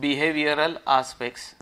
behavioral aspects,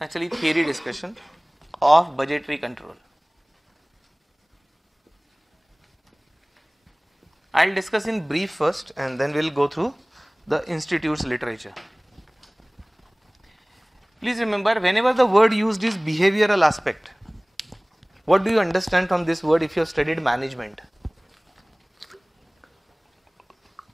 actually theory discussion of budgetary control. I will discuss in brief first and then we will go through the institute's literature. Please remember whenever the word used is behavioral aspect, what do you understand from this word if you have studied management?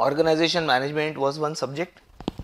Organization management was one subject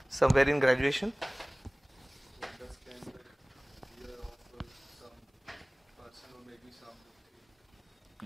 somewhere in graduation.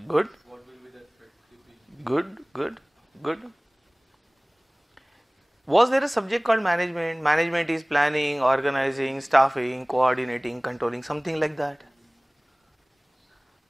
Good, good, good, good. Was there a subject called management? Management is planning, organizing, staffing, coordinating, controlling, something like that.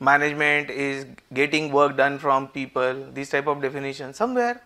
Management is getting work done from people, this type of definition somewhere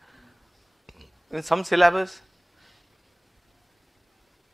in some syllabus.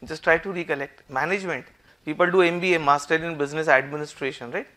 Just try to recollect. Management. People do MBA, Master in Business Administration, right?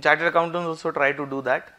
Chartered accountants also try to do that.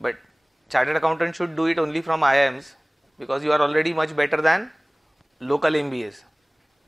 But chartered accountant should do it only from IIMs because you are already much better than local MBAs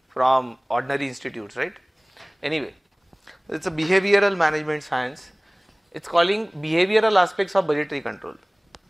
from ordinary institutes, right? Anyway, it's a behavioral management science. It's calling behavioral aspects of budgetary control.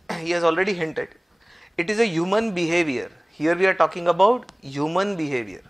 he has already hinted. It is a human behavior. Here we are talking about human behavior.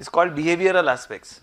It's called behavioral aspects.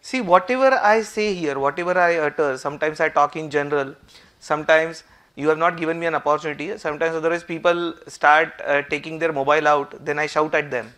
See, whatever I say here, whatever I utter, sometimes I talk in general, sometimes you have not given me an opportunity, sometimes otherwise people start uh, taking their mobile out, then I shout at them.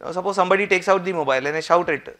Now, suppose somebody takes out the mobile and I shout it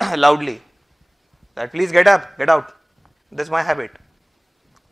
loudly that please get up, get out. That's my habit.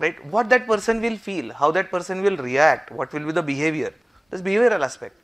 Right? What that person will feel, how that person will react, what will be the behavior. That's behavioral aspect.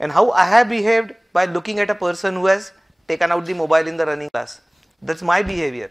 And how I have behaved by looking at a person who has taken out the mobile in the running class. That's my behavior.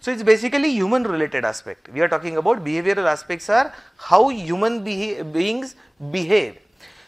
So it's basically human related aspect. We are talking about behavioral aspects are how human beha beings behave.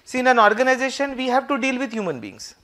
See in an organization we have to deal with human beings.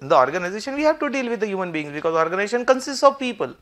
In the organization we have to deal with the human beings because organization consists of people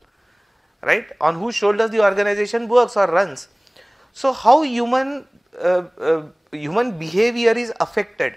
right on whose shoulders the organization works or runs. So how human uh, uh, human behavior is affected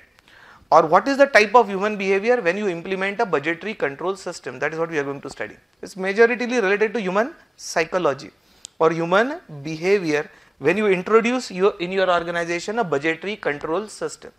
or what is the type of human behavior when you implement a budgetary control system that is what we are going to study. It is majoritarily related to human psychology or human behavior when you introduce your, in your organization a budgetary control system.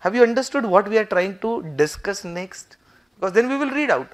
Have you understood what we are trying to discuss next? Because then we will read out.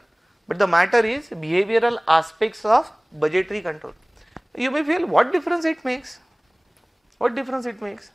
But the matter is behavioral aspects of budgetary control. You may feel what difference it makes? What difference it makes?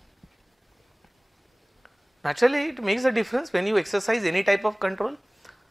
Naturally, it makes a difference when you exercise any type of control.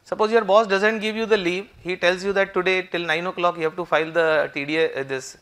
Suppose your boss doesn't give you the leave, he tells you that today till 9 o'clock you have to file the TDA, uh, this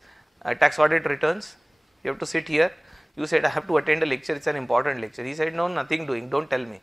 uh, tax audit returns, you have to sit here. You said, I have to attend a lecture, it's an important lecture. He said, no, nothing doing, don't tell me.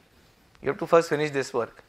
You have to first finish this work.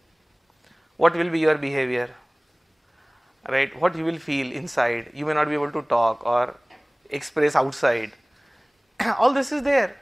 What will be your behavior? Right? What you will feel inside? You may not be able to talk or express outside. All this is there.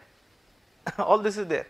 All this is there.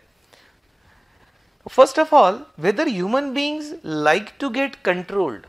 First of all, whether human beings like to get controlled.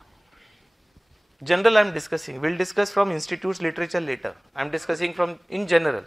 General I am discussing, we will discuss from institutes literature later. I am discussing from in general.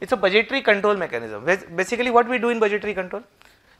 It's a budgetary control mechanism. Basically what we do in budgetary control?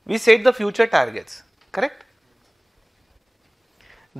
We set the future targets, correct?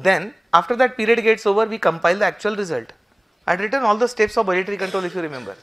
Then after that period gets over, we compile the actual result. I had written all the steps of budgetary control if you remember.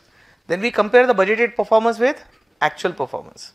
Then we compare the budgeted performance with actual performance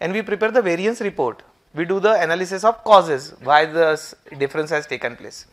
and we prepare the variance report. We do the analysis of causes why the difference has taken place.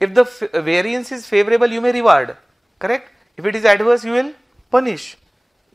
If the variance is favorable, you may reward, correct? If it is adverse, you will punish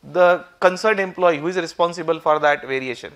the concerned employee who is responsible for that variation.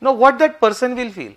Now, what that person will feel,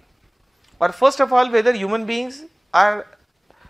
or first of all, whether human beings are,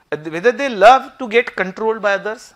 whether they love to get controlled by others,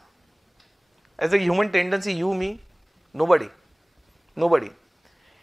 as a human tendency, you, me, nobody, nobody.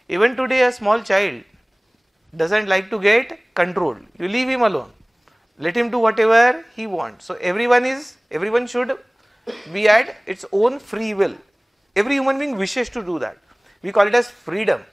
Even today a small child doesn't like to get controlled. You leave him alone. Let him do whatever he wants. So everyone is, everyone should be at its own free will. Every human being wishes to do that. We call it as freedom.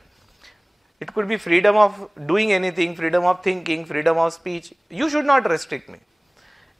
It could be freedom of doing anything, freedom of thinking, freedom of speech. You should not restrict me.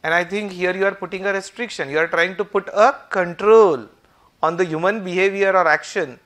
And I think here you are putting a restriction. You are trying to put a control on the human behavior or action.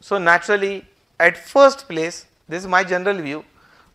So naturally at first place, this is my general view,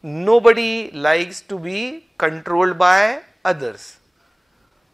nobody likes to be controlled by others.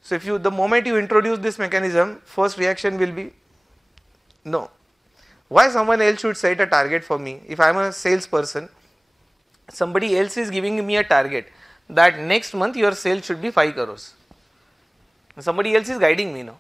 So if you, the moment you introduce this mechanism, first reaction will be no. Why someone else should set a target for me? If I am a salesperson, somebody else is giving me a target that next month your sales should be 5 crores. Somebody else is guiding me now.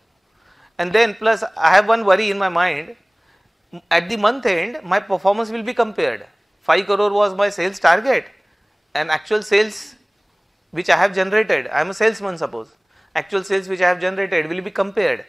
And then plus I have one worry in my mind, at the month end my performance will be compared. 5 crore was my sales target and actual sales which I have generated, I am a salesman suppose, actual sales which I have generated will be compared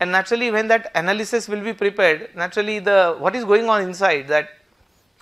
and naturally when that analysis will be prepared, naturally the what is going on inside that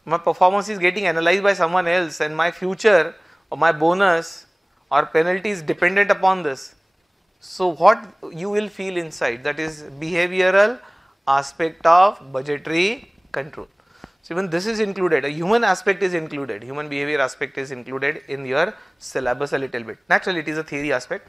my performance is getting analyzed by someone else and my future or my bonus or penalty is dependent upon this. So what you will feel inside that is behavioral aspect of budgetary control. So even this is included, a human aspect is included, human behavior aspect is included in your syllabus a little bit. Naturally it is a theory aspect.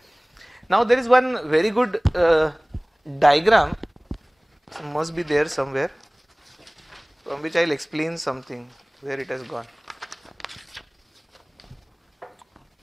Now there is one very good uh, diagram must be there somewhere from which I will explain something where it has gone.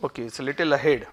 Okay, it's a little ahead.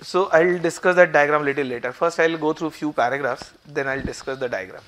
So I will discuss that diagram little later. First I will go through a few paragraphs, then I will discuss the diagram.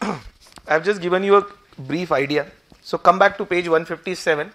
I have just given you a brief idea. So come back to page 157.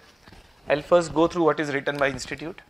I will first go through what is written by institute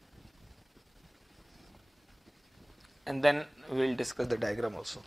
and then we will discuss the diagram also.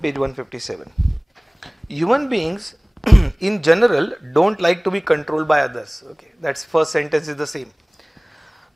Page 157. Human beings in general don't like to be controlled by others. Okay, that's first sentence is the same.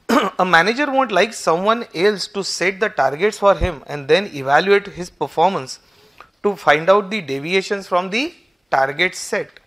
a manager won't like someone else to set the targets for him and then evaluate his performance to find out the deviations from the target set.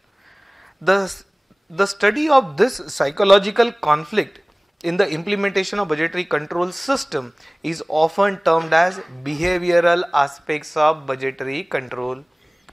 The, the study of this psychological conflict in the implementation of budgetary control system is often termed as behavioral aspects of budgetary control.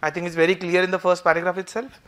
I think it's very clear in the first paragraph itself.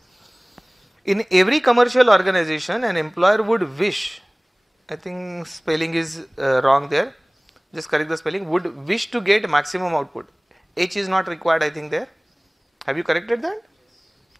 In every commercial organization, an employer would wish, I think spelling is uh, wrong there, just correct the spelling, would wish to get maximum output. H is not required, I think there. Have you corrected that?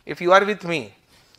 If you are with me,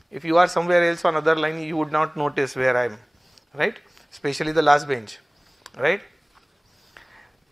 if you are somewhere else on other line, you would not notice where I am, right? Especially the last bench, right?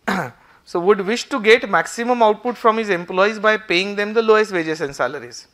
so would wish to get maximum output from his employees by paying them the lowest wages and salaries.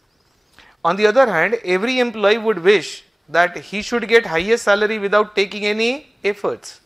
On the other hand, every employee would wish that he should get highest salary without taking any efforts.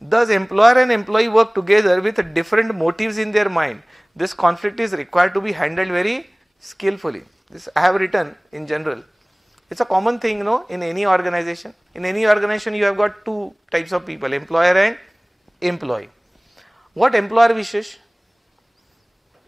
Thus, employer and employee work together with different motives in their mind. This conflict is required to be handled very skillfully. This I have written in general. It's a common thing, know, in any organization. In any organization, you have got two types of people, employer and employee. What employer wishes?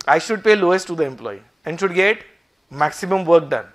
I should pay lowest to the employee and should get maximum work done.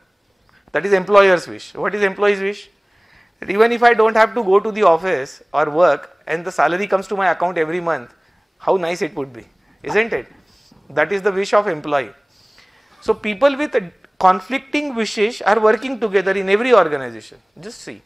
That is employer's wish. What is employee's wish? That even if I don't have to go to the office or work and the salary comes to my account every month, how nice it would be, isn't it? That is the wish of employee. So people with conflicting wishes are working together in every organization. Just see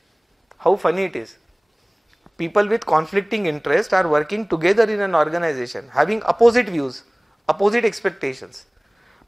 how funny it is. People with conflicting interests are working together in an organization, having opposite views, opposite expectations,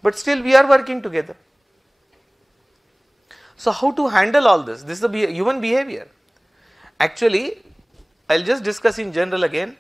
but still we are working together. So, how to handle all this? This is the human behavior. Actually, I will just discuss in general again.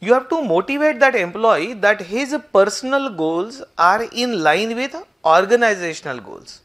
You have to motivate that employee that his personal goals are in line with organizational goals.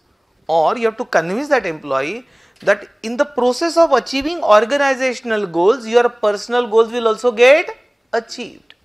Or you have to convince that employee that in the process of achieving organizational goals your personal goals will also get achieved.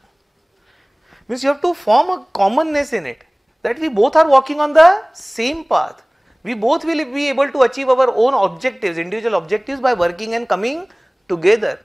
Means you have to form a commonness in it that we both are walking on the same path. We both will be able to achieve our own objectives individual objectives by working and coming together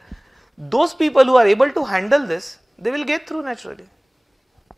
those people who are able to handle this they will get through naturally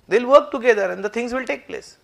they will work together and the things will take place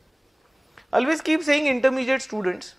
always keep saying intermediate students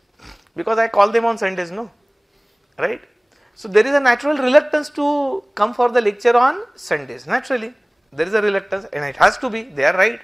because I call them on Sundays, no, right. So there is a natural reluctance to come for the lecture on Sundays, naturally there is a reluctance and it has to be, they are right.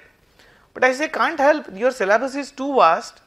But I say can't help, your syllabus is too vast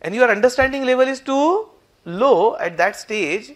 and your understanding level is too low at that stage.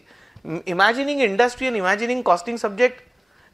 Imagining industry and imagining costing subject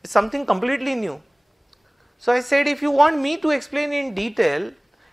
is something completely new. So I said if you want me to explain in detail,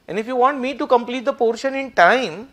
and if you want me to complete the portion in time,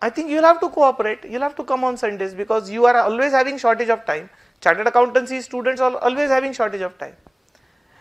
I think you'll have to cooperate. You'll have to come on Sundays because you are always having shortage of time. Chartered accountancy students are always having shortage of time.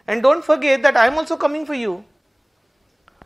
And don't forget that I am also coming for you.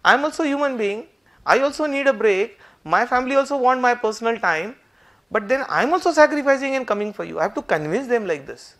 I am also human being. I also need a break. My family also want my personal time. But then I am also sacrificing and coming for you. I have to convince them like this.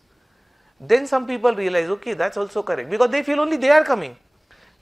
Then some people realize, okay, that's also correct because they feel only they are coming.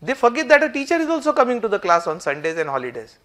They forget that a teacher is also coming to the class on Sundays and holidays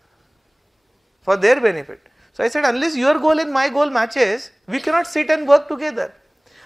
for their benefit. So I said, unless your goal and my goal matches, we cannot sit and work together.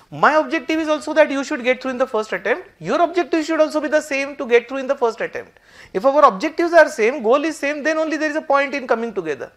My objective is also that you should get through in the first attempt. Your objective should also be the same to get through in the first attempt. If our objectives are same, goal is same, then only there is a point in coming together.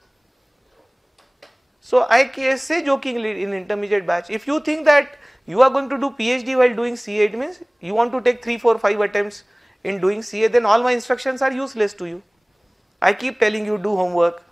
So I say jokingly in intermediate batch, if you think that you are going to do PhD while doing CA, it means you want to take 3, 4, 5 attempts in doing CA, then all my instructions are useless to you. I keep telling you do homework,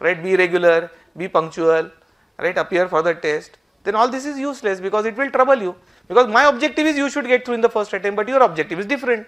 right, be regular, be punctual, right, appear for the test, then all this is useless because it will trouble you. Because my objective is you should get through in the first attempt, but your objective is different.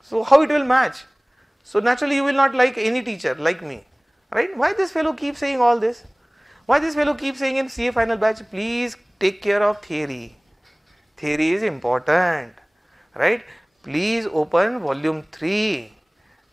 So how it will match? So naturally you will not like any teacher like me, right? Why this fellow keeps saying all this? Why this fellow keeps saying in CA final batch, please take care of theory. Theory is important, right? Please open volume 3,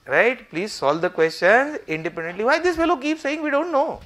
right? Please solve the questions independently. Why this fellow keeps saying we don't know,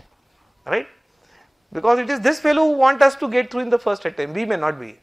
right? because it is this fellow who want us to get through in the first attempt, we may not be.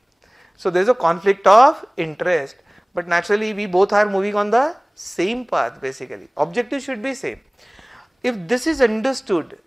So there is a conflict of interest, but naturally we both are moving on the same path basically. Objective should be same. If this is understood,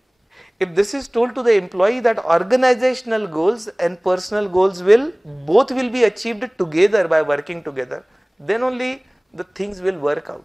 if this is told to the employee that organizational goals and personal goals will both will be achieved together by working together, then only the things will work out.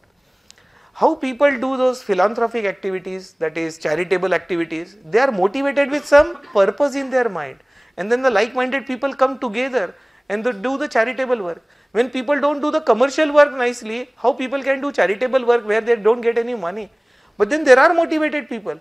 How people do those philanthropic activities that is charitable activities they are motivated with some purpose in their mind. And then the like minded people come together and they do the charitable work. When people don't do the commercial work nicely how people can do charitable work where they don't get any money but then there are motivated people.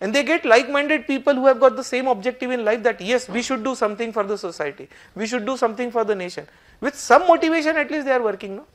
And they get like minded people who have got the same objective in life that yes we should do something for the society. We should do something for the nation. With some motivation at least they are working no?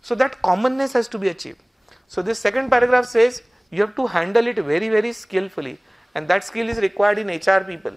So that commonness has to be achieved. So this second paragraph says you have to handle it very very skillfully. And that skill is required in HR people.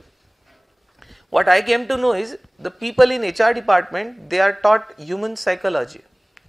What I came to know is the people in HR department they are taught human psychology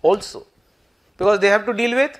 also. Because they have to deal with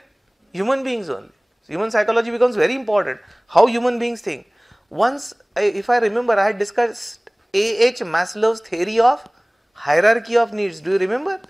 human beings only. Human psychology becomes very important how human beings think. Once I, if I remember I had discussed A.H. Maslow's theory of hierarchy of needs do you remember?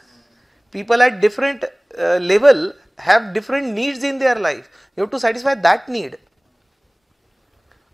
People at different uh, level have different needs in their life. You have to satisfy that need.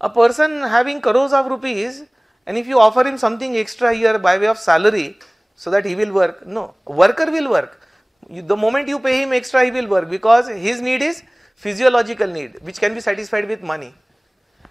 A person having crores of rupees and if you offer him something extra here by way of salary so that he will work, no, worker will work. You, the moment you pay him extra he will work because his need is physiological need which can be satisfied with money.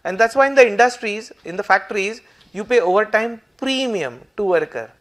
And that's why in the industries, in the factories, you pay overtime premium to worker.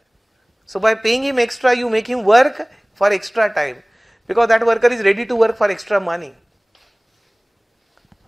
So by paying him extra, you make him work for extra time because that worker is ready to work for extra money.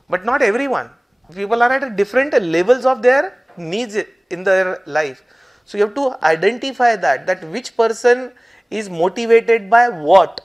But not everyone. People are at different levels of their needs in their life. So you have to identify that, that which person is motivated by what,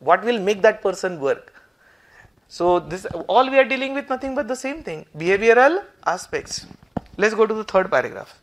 what will make that person work. So this all we are dealing with nothing but the same thing, behavioral aspects. Let's go to the third paragraph.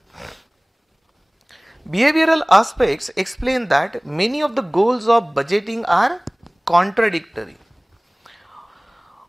Behavioral aspects explain that many of the goals of budgeting are contradictory.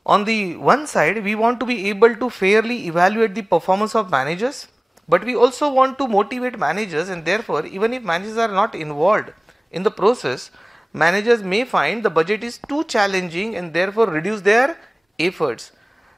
On the one side, we want to be able to fairly evaluate the performance of managers, but we also want to motivate managers, and therefore, even if managers are not involved in the process, managers may find the budget is too challenging and therefore reduce their efforts.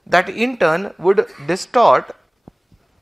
That in turn would distort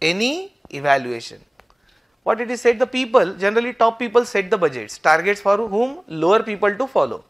any evaluation. What it is said the people? Generally top people set the budgets. Targets for whom? Lower people to follow.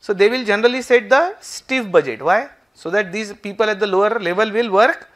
So they will generally set the stiff budget. Why? So that these people at the lower level will work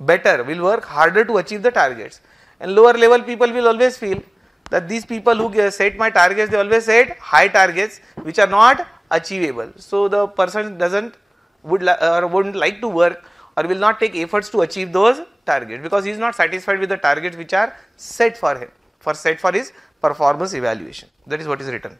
better will work harder to achieve the targets. And lower level people will always feel that these people who set my targets they always set high targets which are not achievable so the person doesn't would or wouldn't like to work or will not take efforts to achieve those targets because he is not satisfied with the targets which are set for him for set for his performance evaluation that is what is written.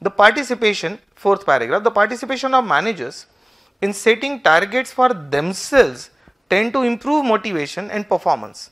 The participation fourth paragraph the participation of managers in setting targets for themselves tend to improve motivation and performance.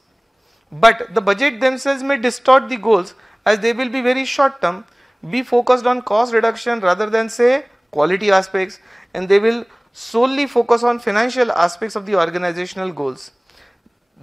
But the budget themselves may distort the goals as they will be very short term, be focused on cost reduction rather than say quality aspects and they will solely focus on financial aspects of the organizational goals.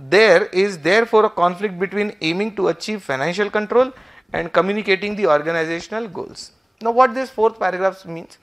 There is therefore a conflict between aiming to achieve financial control and communicating the organizational goals. Now what this fourth paragraph means?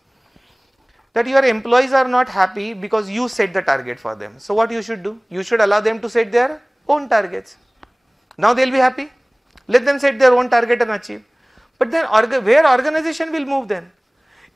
That your employees are not happy because you set the target for them. So what you should do? You should allow them to set their own targets. Now they will be happy. Let them set their own target and achieve. But then orga where organization will move then?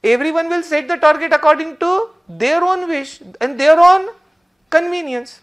Everyone will set the target according to their own wish and their own convenience.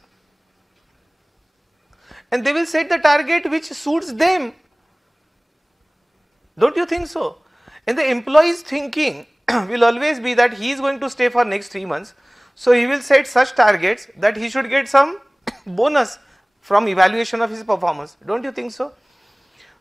And they will set the target which suits them. Don't you think so? And the employee's thinking will always be that he is going to stay for next 3 months. So he will set such targets that he should get some bonus from evaluation of his performance. Don't you think so?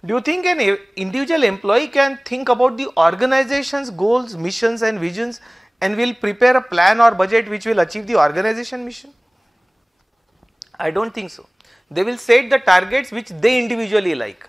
Do you think an individual employee can think about the organization's goals, missions and visions and will prepare a plan or budget which will achieve the organization mission? I don't think so. They will set the targets which they individually like.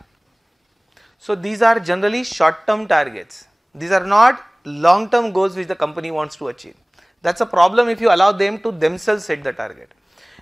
So these are generally short term targets. These are not long term goals which the company wants to achieve. That's a problem if you allow them to themselves set the target.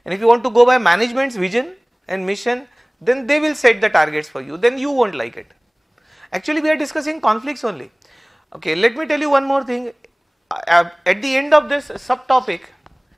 And if you want to go by management's vision and mission, then they will set the targets for you, then you won't like it. Actually, we are discussing conflicts only. Okay, let me tell you one more thing. Uh, at the end of this subtopic,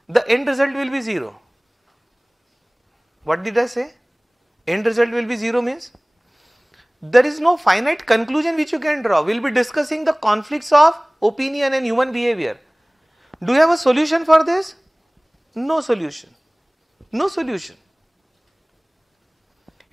the end result will be 0. What did I say? End result will be 0 means? There is no finite conclusion which you can draw. We will be discussing the conflicts of opinion and human behavior. Do you have a solution for this? No solution. No solution.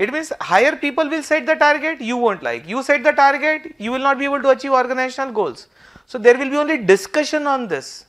It means higher people will set the target, you won't like. You set the target, you will not be able to achieve organizational goals. So there will be only discussion on this.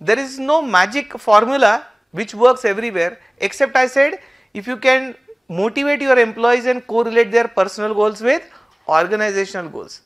There is no magic formula which works everywhere except I said if you can motivate your employees and correlate their personal goals with organizational goals.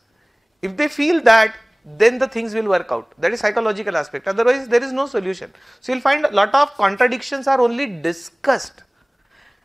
If they feel that then the things will work out that is psychological aspect otherwise there is no solution. So you will find a lot of contradictions are only discussed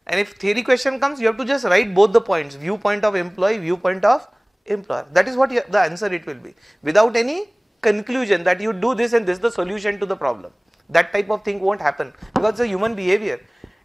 and if theory question comes, you have to just write both the points, viewpoint of employee, viewpoint of employer. That is what the answer it will be. Without any conclusion that you do this and this is the solution to the problem. That type of thing won't happen. Because it's a human behavior.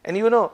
And you know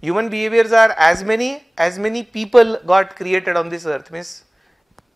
human behaviors are as many as many people got created on this earth. Means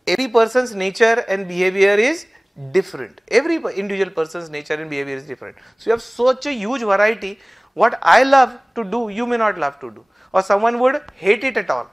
every person's nature and behavior is different. Every individual person's nature and behavior is different. So you have such a huge variety what I love to do, you may not love to do, or someone would hate it at all.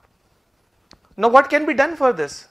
Now, what can be done for this?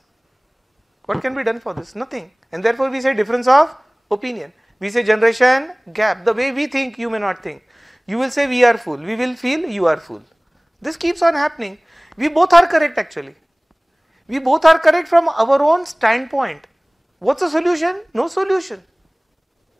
What can be done for this? Nothing. And therefore, we say difference of opinion. We say generation gap. The way we think, you may not think. You will say we are fool. We will feel you are fool. This keeps on happening. We both are correct actually. We both are correct from our own standpoint. What's the solution? No solution.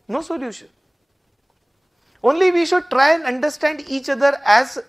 No solution. Only we should try and understand each other as,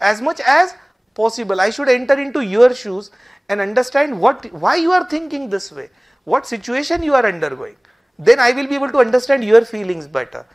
as much as possible. I should enter into your shoes and understand what, why you are thinking this way, what situation you are undergoing. Then I will be able to understand your feelings better.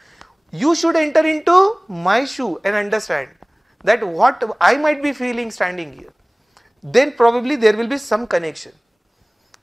You should enter into my shoe and understand that what I might be feeling standing here. Then probably there will be some connection.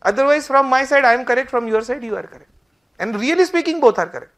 Otherwise from my side I am correct, from your side you are correct. And really speaking both are correct.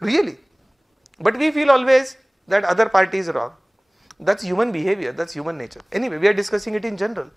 Really. But we feel always that other party is wrong. That's human behavior, that's human nature. Anyway, we are discussing it in general.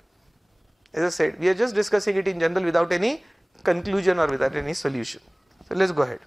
As I said, we are just discussing it in general without any conclusion or without any solution. So let's go ahead.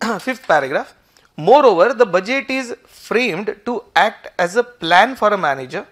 Fifth paragraph. Moreover, the budget is framed to act as a plan for a manager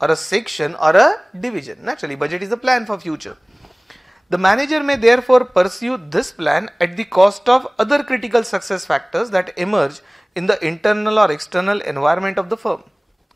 or a section or a division. Naturally, budget is a plan for future. The manager may therefore pursue this plan at the cost of other critical success factors that emerge in the internal or external environment of the firm.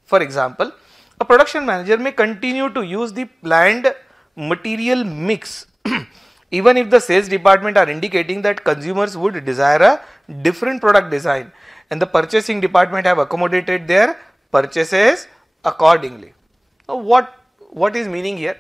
For example, a production manager may continue to use the planned material mix even if the sales department are indicating that consumers would desire a different product design and the purchasing department have accommodated their purchases accordingly. Now what, what is meaning here?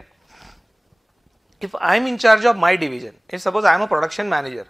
If I am in charge of my division, if suppose I am a production manager,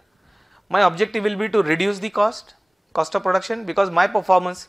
my objective will be to reduce the cost, Cost of production because my performance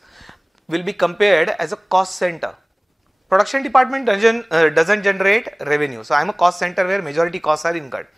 will be compared as a cost center. Production department doesn't, uh, doesn't generate revenue. So, I am a cost center where majority costs are incurred.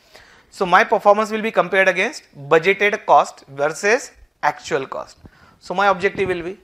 So, my performance will be compared against budgeted cost versus actual cost. So, my objective will be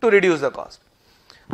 to reduce the cost.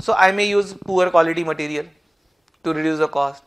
So, I may use poor quality material to reduce the cost.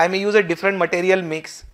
I may use a different material mix.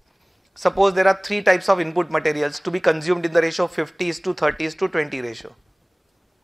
Suppose there are three types of input materials to be consumed in the ratio 50 is to 30 is to 20 ratio.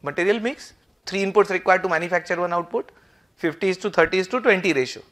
Material mix, three inputs required to manufacture one output, 50 is to 30 is to 20 ratio.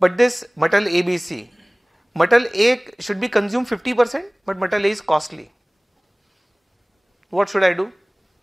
But this metal ABC, metal A should be consumed 50%, but metal A is costly. What should I do?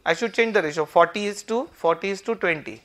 I should change the ratio 40 is to 40 is to 20.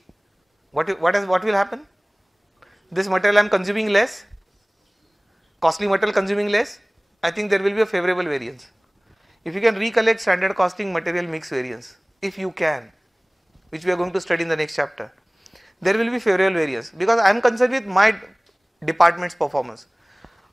What, what, is, what will happen? This material I am consuming less, costly material consuming less, I think there will be a favorable variance. If you can recollect standard costing material mix variance, if you can, which we are going to study in the next chapter, there will be favorable variance because I am concerned with my department's performance.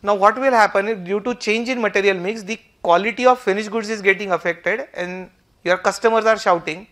Now what will happen is due to change in material mix, the quality of finished goods is getting affected and your customers are shouting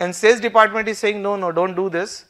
and sales department is saying no, no, don't do this.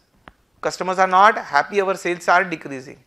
Customers are not happy, our sales are decreasing.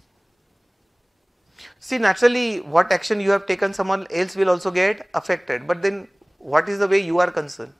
See naturally what action you have taken someone else will also get affected. But then what is the way you are concerned?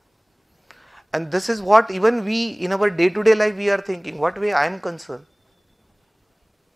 And this is what even we in our day to day life we are thinking what way I am concerned?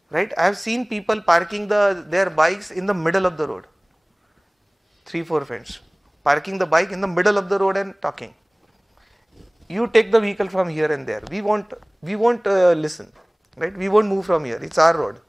Right? I have seen people parking the their bikes in the middle of the road. Three four friends parking the bike in the middle of the road and talking. You take the vehicle from here and there. We won't we won't uh, listen right? We won't move from here. It's our road.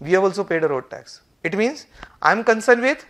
We have also paid a road tax. It means i am concerned with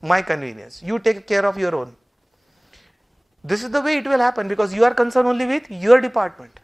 my convenience. You take care of your own. This is the way it will happen because you are concerned only with your department.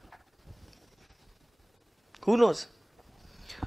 Who knows?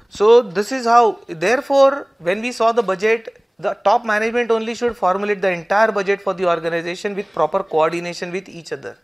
So this is how therefore when we saw the budget the top management only should formulate the entire budget for the organization with proper coordination with each other.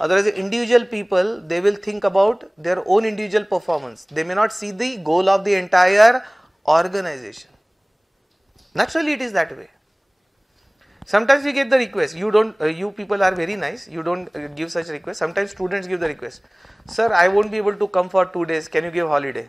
Otherwise, individual people they will think about their own individual performance. They may not see the goal of the entire organization. Naturally, it is that way. Sometimes we get the request. You don't. Uh, you people are very nice. You don't uh, give such request. Sometimes students give the request. Sir, I won't be able to come for two days. Can you give holiday?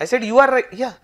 I said you are right. Yeah,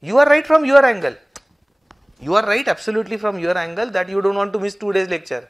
you are right from your angle you are right absolutely from your angle that you don't want to miss two days lecture.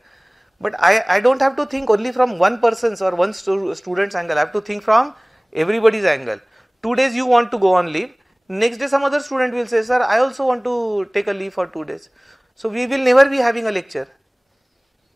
But I, I don't have to think only from one person's or one stu student's angle. I have to think from everybody's angle. Two days you want to go on leave. Next day some other student will say, sir, I also want to take a leave for two days. So we will never be having a lecture.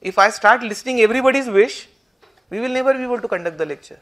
If I start listening everybody's wish, we will never be able to conduct the lecture.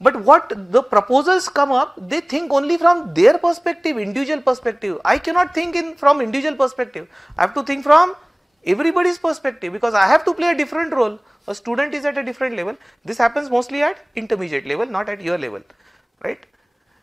But what the proposals come up, they think only from their perspective, individual perspective. I cannot think in from individual perspective. I have to think from everybody's perspective because I have to play a different role. A student is at a different level. This happens mostly at intermediate level, not at your level, right?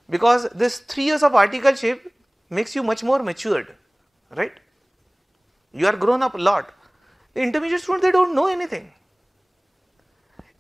Because this three years of articleship makes you much more matured, right? You are grown up a lot. The intermediate student, they don't know anything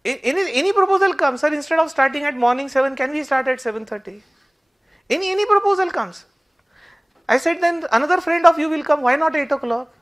any, any proposal comes, sir, instead of starting at morning 7, can we start at 7.30? Any, any proposal comes. I said then another friend of you will come, why not 8 o'clock?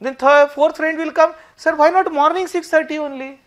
Then third, fourth friend will come, sir, why not morning 6.30 only?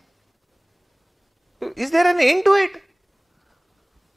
Is there an end to it?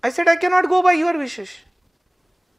I said, I cannot go by your wishes.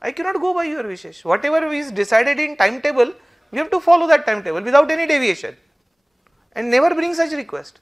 I cannot go by your wishes. Whatever is decided in timetable, we have to follow that timetable without any deviation and never bring such request.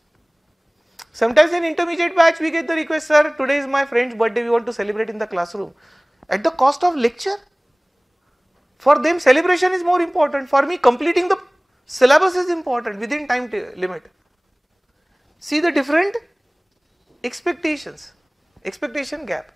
Sometimes in intermediate batch we get the request, sir, today is my friend's birthday, we want to celebrate in the classroom. At the cost of lecture? For them celebration is more important, for me completing the syllabus is important within time limit. See the different expectations, expectation gap.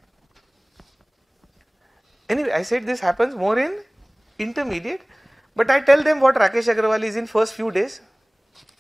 Anyway, I said this happens more in intermediate, but I tell them what Rakesh Agrawal is in first few days,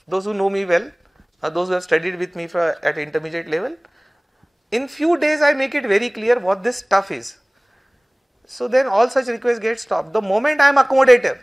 those who know me well, uh, those who have studied with me for, at intermediate level, in few days I make it very clear what this stuff is. So then all such requests get stopped. The moment I am accommodative,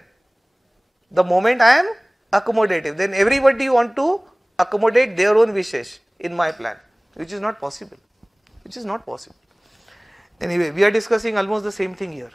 the moment I am accommodative, then everybody want to accommodate their own wishes in my plan, which is not possible, which is not possible. Anyway, we are discussing almost the same thing here.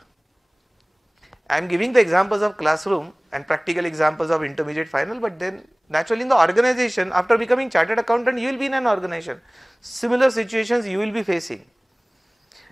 I am giving the examples of classroom and practical examples of intermediate final, but then naturally in the organization, after becoming chartered accountant, you will be in an organization. Similar situations you will be facing.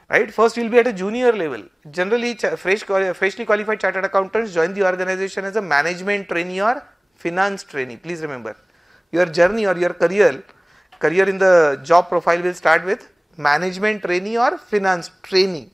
Right? First, you will be at a junior level. Generally, fresh, freshly qualified chartered accountants join the organization as a management trainee or finance trainee. Please remember, your journey or your career, career in the job profile will start with management trainee or finance trainee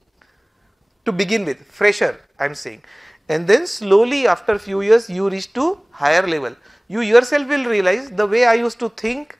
to begin with, fresher I am saying. And then slowly after few years you reach to higher level. You yourself will realize the way I used to think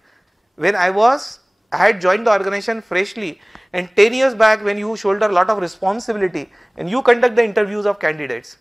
when I was, I had joined the organization freshly and 10 years back when you shoulder a lot of responsibility and you conduct the interviews of candidates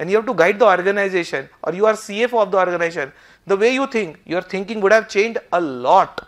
and you have to guide the organization or you are CFO of the organization, the way you think, your thinking would have changed a lot.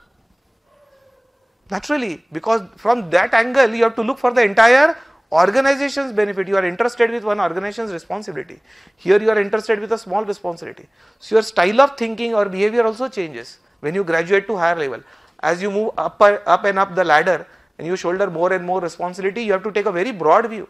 Naturally, because from that angle you have to look for the entire organization's benefit, you are interested with one organization's responsibility. Here you are interested with a small responsibility. So your style of thinking or behavior also changes when you graduate to higher level. As you move up, up and up the ladder and you shoulder more and more responsibility, you have to take a very broad view.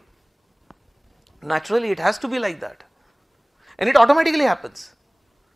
Naturally, it has to be like that. And it automatically happens.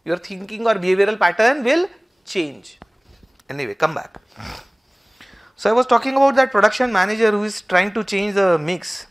Your thinking or behavioral pattern will change. Anyway, come back. So I was talking about that production manager who is trying to change the mix.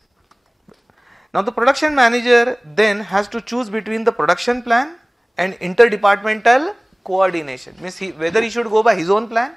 Now the production manager then has to choose between the production plan and interdepartmental coordination. Means he, whether he should go by his own plan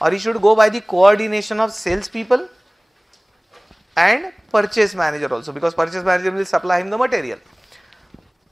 or he should go by the coordination of salespeople and purchase manager also because purchase manager will supply him the material.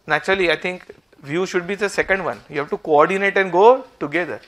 Naturally, I think view should be the second one. You have to coordinate and go together.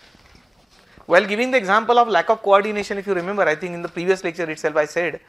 While giving the example of lack of coordination, if you remember, I think in the previous lecture itself I said,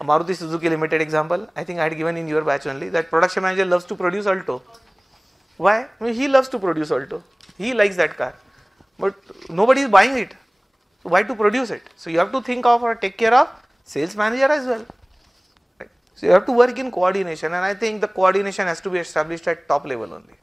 uh, Maruti Suzuki Limited example, I think I had given in your batch only, that production manager loves to produce Alto. Why? I mean, he loves to produce Alto. He likes that car. But nobody is buying it. Why to produce it? So you have to think of or take care of sales manager as well. So you have to work in coordination and I think the coordination has to be established at top level only.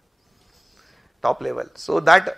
Top level. So that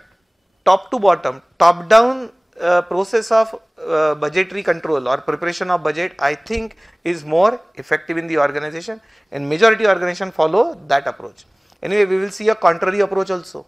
top to bottom, top down uh, process of uh, budgetary control or preparation of budget I think is more effective in the organization and majority organization follow that approach. Anyway, we will see a contrary approach also.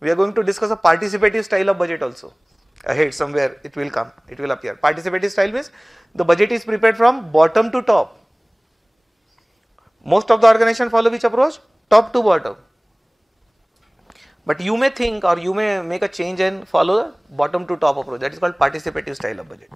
We are going to discuss a participative style of budget also. Ahead somewhere it will come, it will appear. Participative style means the budget is prepared from bottom to top. Most of the organization follow which approach? Top to bottom. But you may think or you may make a change and follow the bottom to top approach that is called participative style of budget.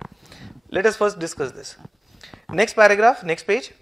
Let us first discuss this. Next paragraph, next page.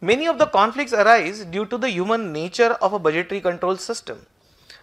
Many of the conflicts arise due to the human nature of a budgetary control system.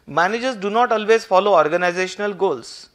Managers do not always follow organizational goals.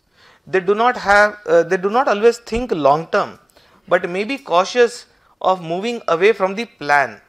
They do not have, uh, they do not always think long term, but may be cautious of moving away from the plan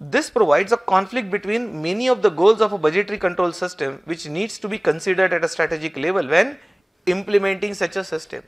this provides a conflict between many of the goals of a budgetary control system which needs to be considered at a strategic level when implementing such a system.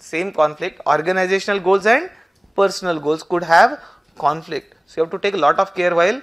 Same conflict, organizational goals and personal goals could have conflict. So, you have to take a lot of care while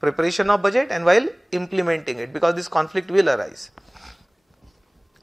preparation of budget and while implementing it because this conflict will arise.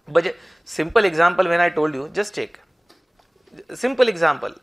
Budget, simple example when I told you, just check. Simple example,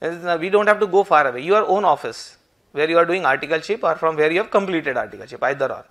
uh, we do not have to go far away, your own office where you are doing articleship or from where you have completed articleship either or.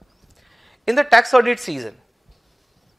In the tax audit season,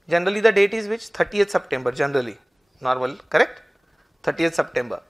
generally the date is which 30th September generally normal correct 30th September.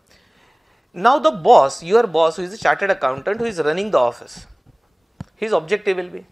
Now the boss your boss who is a chartered accountant who is running the office his objective will be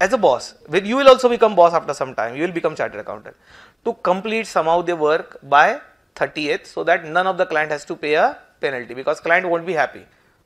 as a boss you will also become boss after some time you will become chartered accountant to complete somehow the work by 30th so that none of the client has to pay a penalty because client won't be happy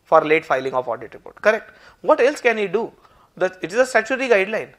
for late filing of audit report, correct. What else can he do? The, it is a statutory guideline.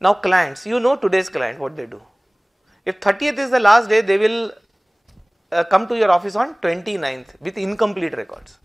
Now clients, you know today's client what they do. If 30th is the last day, they will uh, come to your office on 29th with incomplete records.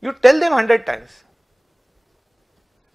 You tell them 100 times.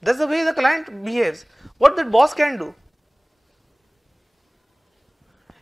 That's the way the client behaves. What the boss can do?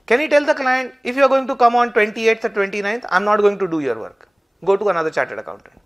Can he tell the client, if you are going to come on 28th or 29th, I am not going to do your work go to another chartered accountant.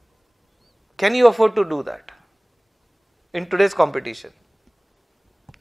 Can you afford to do that in today's competition?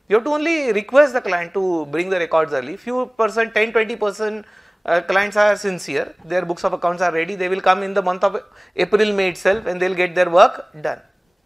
You have to only request the client to bring the records early. Few percent, 10 20 percent uh, clients are sincere, their books of accounts are ready, they will come in the month of April, May itself and they will get their work done.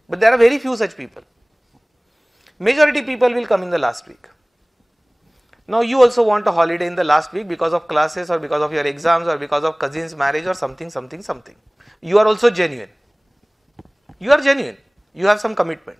But there are very few such people. Majority people will come in the last week. Now you also want a holiday in the last week because of classes or because of your exams or because of cousin's marriage or something, something, something. You are also genuine. You are genuine. You have some commitment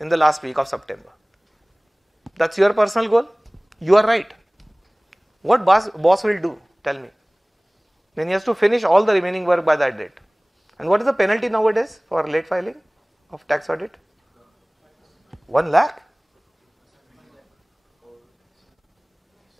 in the last week of September. That's your personal goal. You are right. What boss, boss will do? Tell me. Then he has to finish all the remaining work by that date. And what is the penalty nowadays for late filing of tax audit? 1 lakh?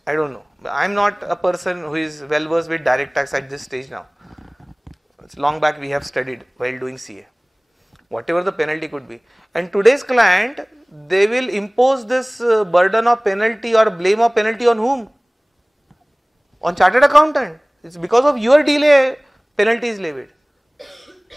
I don't know. I am not a person who is well versed with direct tax at this stage now. It's long back we have studied while doing CA. Whatever the penalty could be. And today's client, they will impose this uh, burden of penalty or blame of penalty on whom? On chartered accountant. It's because of your delay, penalty is levied.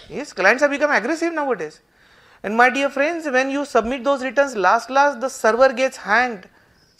Yes, clients have become aggressive nowadays. And my dear friends, when you submit those returns, last last the server gets hanged.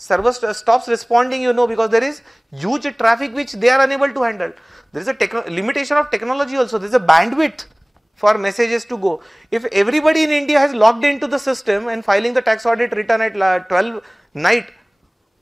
Server st stops responding, you know, because there is huge traffic which they are unable to handle. There is a limitation of technology also. There is a bandwidth for messages to go. If everybody in India has logged into the system and filing the tax audit return at uh, 12 night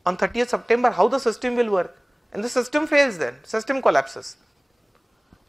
on 30th September, how the system will work? And the system fails then, system collapses.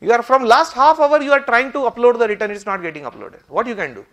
You are from last half hour you are trying to upload the return, it is not getting uploaded. What you can do?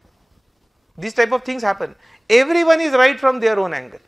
These type of things happen. Everyone is right from their own angle.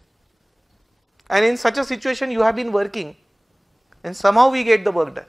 And in such a situation you have been working and somehow we get the work done.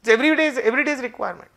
It's every day's every day's requirement.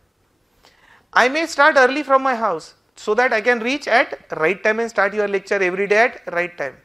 I may start early from my house so that I can reach at right time and start your lecture every day at right time.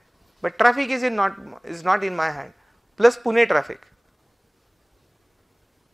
But traffic is in not is not in my hand. Plus Pune traffic.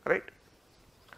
Right?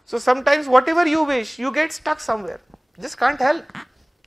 So sometimes whatever you wish, you get stuck somewhere. Just can't help.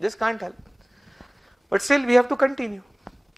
Just can't help. But still we have to continue.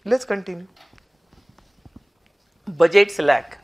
Let's continue. Budget slack.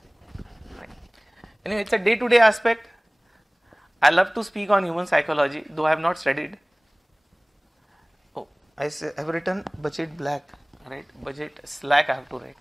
Anyway, it's a day to day aspect. I love to speak on human psychology, though I have not studied. Oh, I say I have written budget black, right? Budget slack I have to write.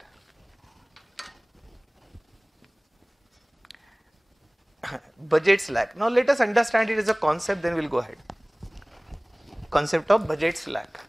budget slack. Now let us understand it as a concept, then we'll go ahead. Concept of budget slack.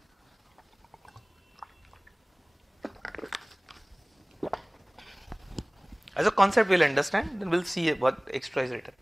As a concept we'll understand, then we'll see what extra is written.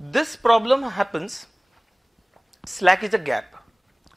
This problem happens, slack is a gap.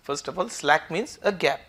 First of all, slack means a gap.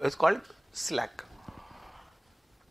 It's called slack.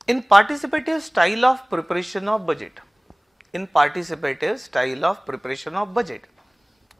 In participative style of preparation of budget, in participative style of preparation of budget,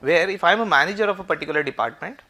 where if I am a manager of a particular department,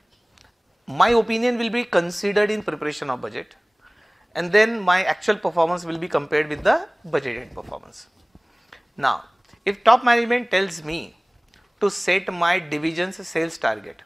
my opinion will be considered in preparation of budget and then my actual performance will be compared with the budgeted performance. Now, if top management tells me to set my division's sales target,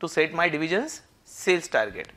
to set my division's sales target,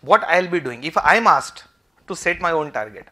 what I will be doing if I am asked to set my own target.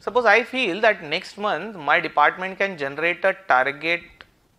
Suppose I feel that next month my department can generate a target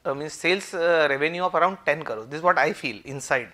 uh, means sales uh, revenue of around 10 crores. This is what I feel inside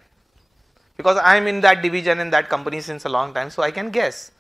because I am in that division in that company since a long time. So, I can guess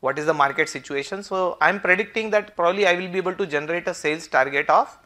what is the market situation. So, I am predicting that probably I will be able to generate a sales target of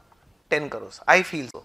10 crores. I feel so.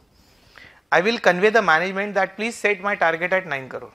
I will convey the management that please set my target at 9 crore.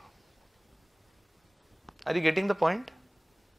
Are you getting the point?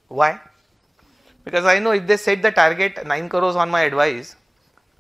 Why? Because I know if they set the target 9 crores on my advice,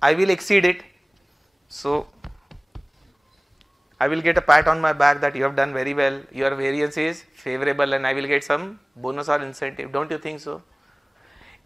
I will exceed it. So, I will get a pat on my back that you have done very well, your variance is favorable and I will get some bonus or incentive. Don't you think so?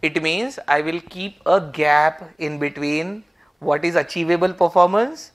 It means I will keep a gap in between what is achievable performance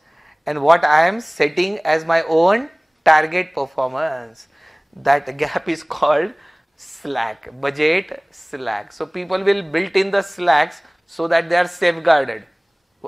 and what I am setting as my own target performance. That gap is called slack, budget slack. So, people will build in the slacks so that they are safeguarded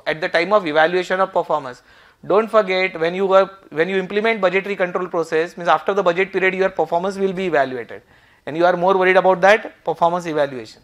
at the time of evaluation of performance. Don't forget when you work, when you implement budgetary control process means after the budget period your performance will be evaluated and you are more worried about that performance evaluation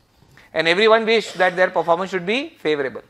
and everyone wish that their performance should be favorable.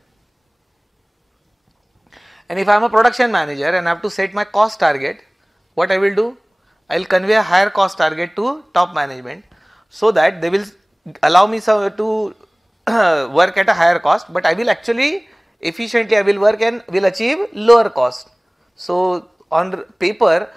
And if I am a production manager and I have to set my cost target, what I will do? I will convey a higher cost target to top management so that they will allow me to work at a higher cost, but I will actually efficiently I will work and will achieve lower cost. So, on paper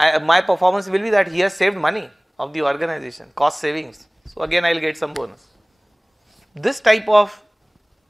I, my performance will be that he has saved money of the organization, cost savings. So again, I will get some bonus. This type of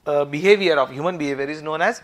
uh, behavior of human behavior is known as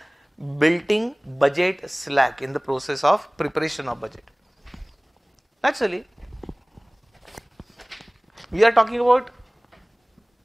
building budget slack in the process of preparation of budget. Naturally, we are talking about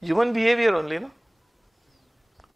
human behavior only, no?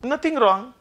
Nothing wrong.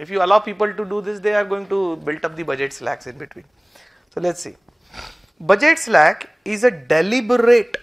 If you allow people to do this, they are going to build up the budget slacks in between. So let's see. Budget slack is a deliberate,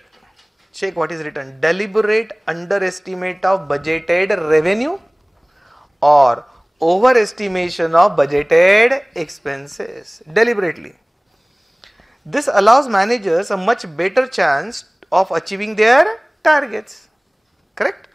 check what is written, deliberate underestimate of budgeted revenue or overestimation of budgeted expenses deliberately. This allows managers a much better chance of achieving their targets. Correct?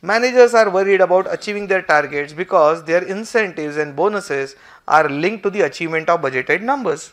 Managers are worried about achieving their targets because their incentives and bonuses are linked to the achievement of budgeted numbers.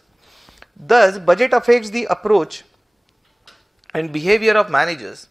Thus, budget affects the approach and behavior of managers.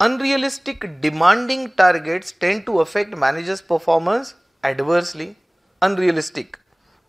Unrealistic demanding targets tend to affect managers' performance adversely. Unrealistic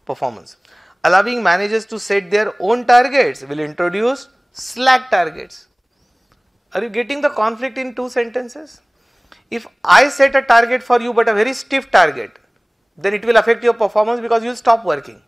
performance. Allowing managers to set their own targets will introduce slack targets. Are you getting the conflict in two sentences? If I set a target for you but a very stiff target, then it will affect your performance because you will stop working.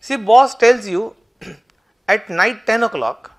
See, boss tells you at night 10 o'clock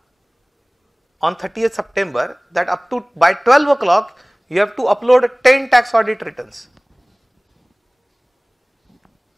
on 30th September that up to by 12 o'clock you have to upload 10 tax audit returns.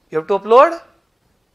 You have to upload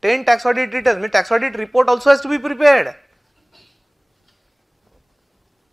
10 tax audit returns, mean tax audit report also has to be prepared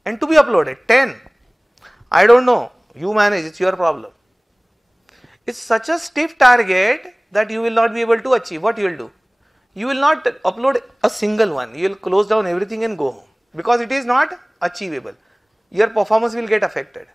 and to be uploaded 10. I don't know, you manage, it's your problem. It's such a stiff target that you will not be able to achieve. What you will do? You will not upload a single one, you will close down everything and go home because it is not achievable. Your performance will get affected.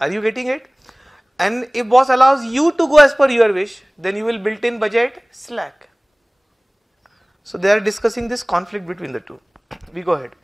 Are you getting it? And if boss allows you to go as per your wish, then you will built in budget slack. So they are discussing this conflict between the two. We go ahead.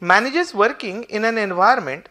Managers working in an environment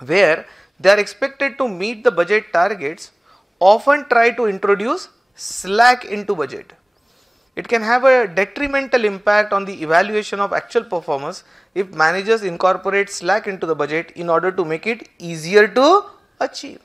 where they are expected to meet the budget targets often try to introduce slack into budget. It can have a detrimental impact on the evaluation of actual performance if managers incorporate slack into the budget in order to make it easier to achieve.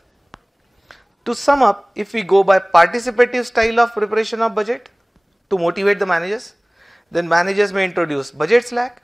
To sum up, if we go by participative style of preparation of budget to motivate the managers, then managers may introduce budget slack.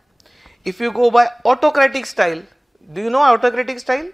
If you go by autocratic style, do you know autocratic style?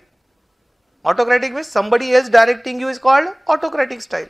Autocratic means somebody else directing you is called autocratic style,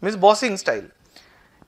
means bossing style.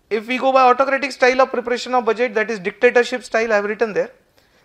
If we go by autocratic style of preparation of budget, that is dictatorship style, I have written there,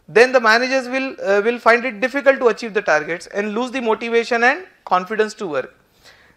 then the managers will uh, will find it difficult to achieve the targets and lose the motivation and confidence to work.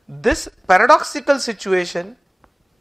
This paradoxical situation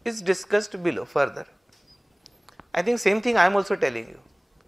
is discussed below further. I think same thing I am also telling you.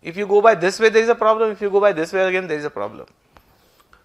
If you go by this way there is a problem, if you go by this way again there is a problem.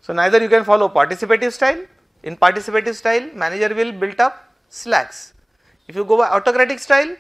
So neither you can follow participative style, in participative style manager will build up slacks. If you go by autocratic style,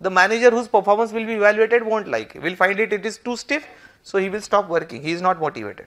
the manager whose performance will be evaluated won't like, will find it it is too stiff, so he will stop working, he is not motivated.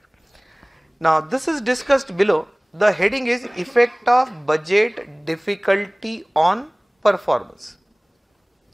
Now this is discussed below the heading is effect of budget difficulty on performance.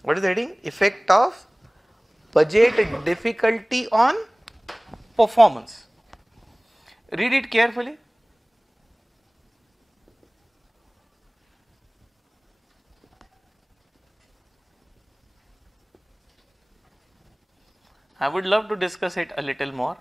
What is the heading? Effect of budget difficulty on performance. Read it carefully. I would love to discuss it a little more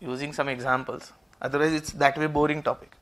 using some examples otherwise it's that way boring topic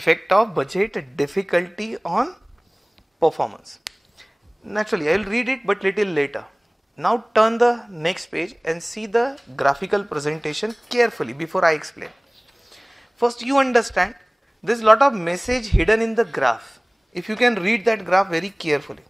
effect of budget difficulty on performance naturally i will read it but little later now turn the next page and see the graphical presentation carefully before i explain. First you understand there's a lot of message hidden in the graph. If you can read that graph very carefully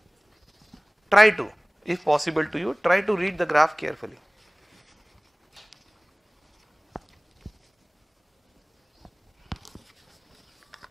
try to if possible to you try to read the graph carefully.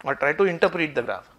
Or try to interpret the graph.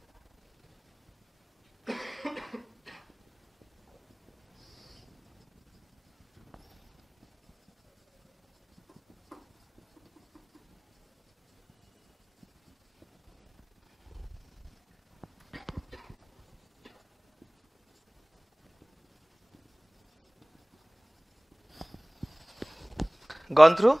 Gone through?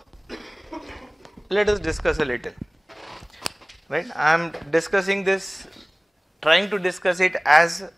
Let us discuss a little. Right? I am discussing this, trying to discuss it as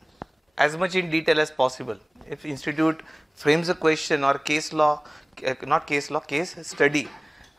as much in detail as possible. If institute frames a question or case law, uh, not case law, case study,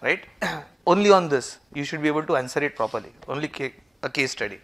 right? Only on this you should be able to answer it properly. Only ca a case study.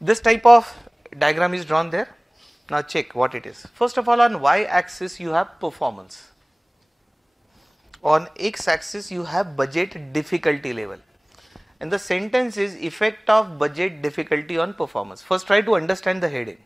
This type of diagram is drawn there. Now check what it is. First of all on y axis you have performance. On x axis you have budget difficulty level and the sentence is effect of budget difficulty on performance. First try to understand the heading.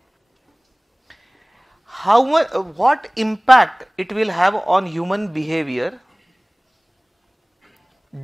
How much, uh, what impact it will have on human behavior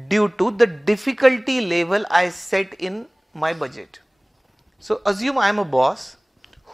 due to the difficulty level I set in my budget. So assume I am a boss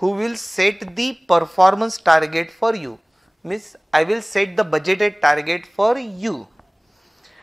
who will set the performance target for you means I will set the budgeted target for you.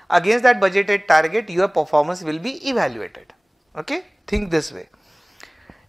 Against that budgeted target your performance will be evaluated. Okay, think this way.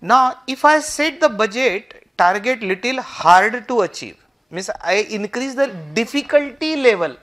Now if I set the budget target little hard to achieve means I increase the difficulty level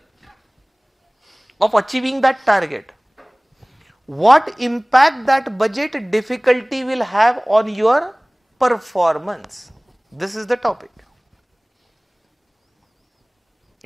of achieving that target what impact that budget difficulty will have on your performance this is the topic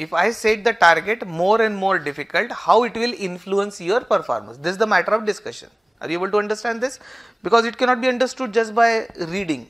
if I set the target more and more difficult how it will influence your performance? This is the matter of discussion. Are you able to understand this? Because it cannot be understood just by reading.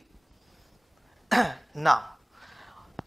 Now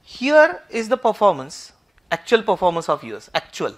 here is the performance actual performance of yours actual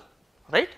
right?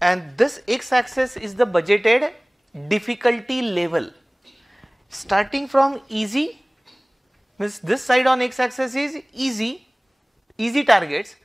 And this x axis is the budgeted difficulty level. Starting from easy means this side on x axis is easy easy targets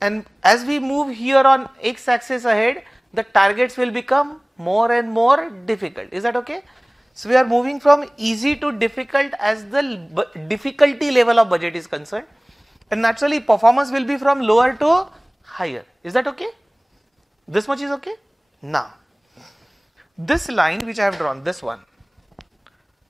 and as we move here on x axis ahead the targets will become more and more difficult. Is that okay? So we are moving from easy to difficult as the difficulty level of budget is concerned. And naturally performance will be from lower to higher. Is that okay? This much is okay? Now, this line which I have drawn, this one,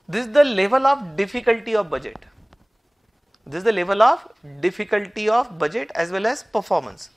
this is the level of difficulty of budget. This is the level of difficulty of budget as well as performance.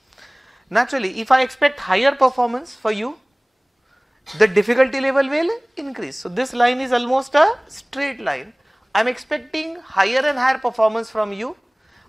Naturally, if I expect higher performance for you, the difficulty level will increase. So, this line is almost a straight line. I am expecting higher and higher performance from you,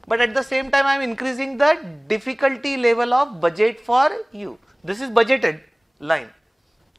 but at the same time I am increasing the difficulty level of budget for you. This is budgeted line.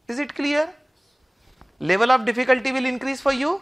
Is it clear? Level of difficulty will increase for you,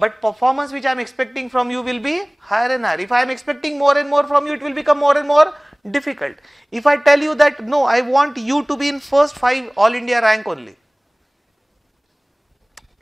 but performance which I am expecting from you will be higher and higher. If I am expecting more and more from you, it will become more and more difficult. If I tell you that no, I want you to be in first 5 all India rank only.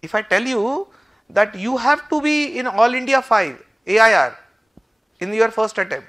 If I tell you that you have to be in all India 5 AIR in your first attempt,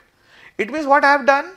it means what I have done?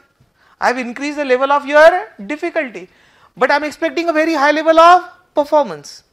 I have increased the level of your difficulty, but I am expecting a very high level of performance.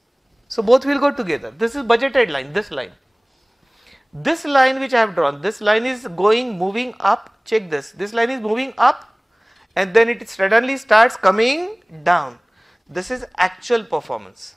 So both will go together. This is budgeted line, this line. This line which I have drawn, this line is going moving up, check this, this line is moving up and then it suddenly starts coming down. This is actual performance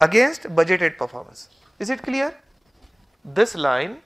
against budgeted performance. Is it clear? This line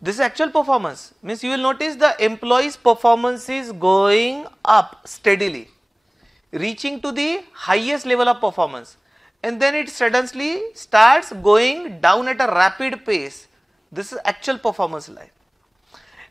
this is actual performance means you will notice the employee's performance is going up steadily reaching to the highest level of performance and then it suddenly starts going down at a rapid pace. This is actual performance line.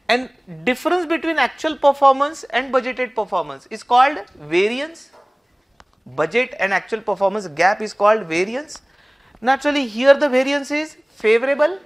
And difference between actual performance and budgeted performance is called variance. Budget and actual performance gap is called variance. Naturally here the variance is favorable,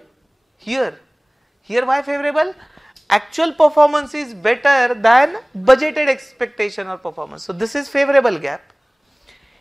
here here why favorable? Actual performance is better than budgeted expectation or performance. So this is favorable gap.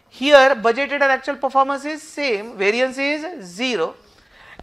Here budgeted and actual performance is same, variance is 0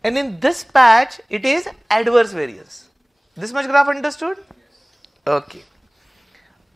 and in this patch it is adverse variance. This much graph understood? Okay.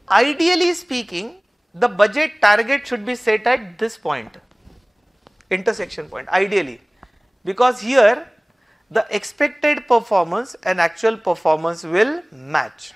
Ideally speaking, the budget target should be set at this point, intersection point, ideally, because here the expected performance and actual performance will match.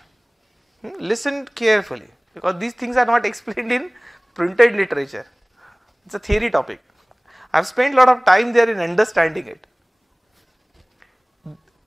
Hmm? Listen carefully because these things are not explained in printed literature. It's a theory topic. I've spent a lot of time there in understanding it.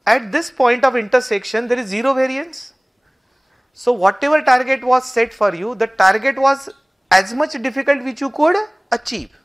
At this point of intersection, there is zero variance. So whatever target was set for you, the target was as much difficult which you could achieve.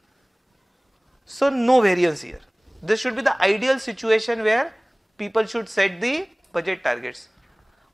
So no variance here. This should be the ideal situation where people should set the budget targets,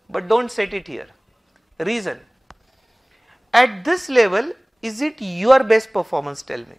but don't set it here. Reason, at this level is it your best performance tell me.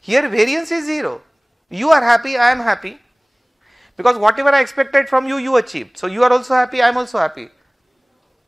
Here variance is 0, you are happy, I am happy because whatever I expected from you, you achieved. So you are also happy, I am also happy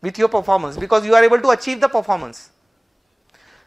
with your performance because you are able to achieve the performance.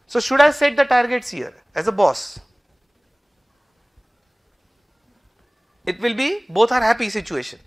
So should I set the targets here as a boss? It will be both are happy situation.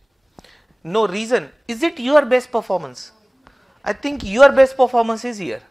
No reason. Is it your best performance? I think your best performance is here.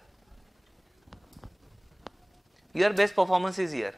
Your best performance is here.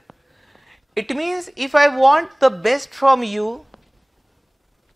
It means if I want the best from you,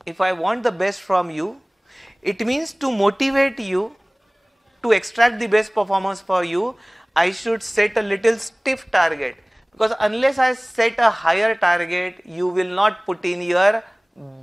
if I want the best from you, it means to motivate you to extract the best performance for you, I should set a little stiff target because unless I set a higher target, you will not put in your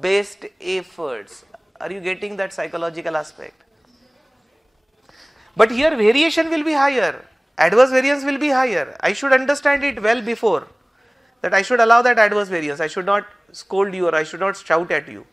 best efforts. Are you getting that psychological aspect? But here variation will be higher, adverse variance will be higher. I should understand it well before that I should allow that adverse variance. I should not scold you or I should not shout at you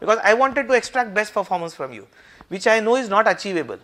because I wanted to extract best performance from you, which I know is not achievable.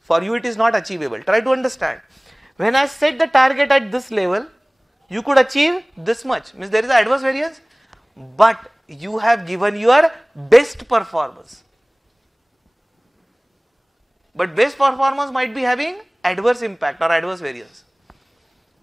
For you, it is not achievable. Try to understand. When I set the target at this level, you could achieve this much, means there is adverse variance, but you have given your best performance. But best performance might be having adverse impact or adverse variance.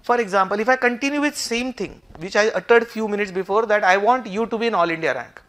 For example, if I continue with same thing which I uttered few minutes before that I want you to be in all India rank.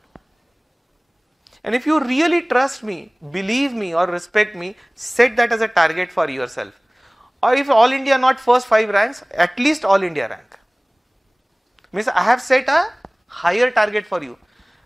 And if you really trust me, believe me or respect me, set that as a target for yourself. Or if all India not first 5 ranks, at least all India rank. Means I have set a higher target for you.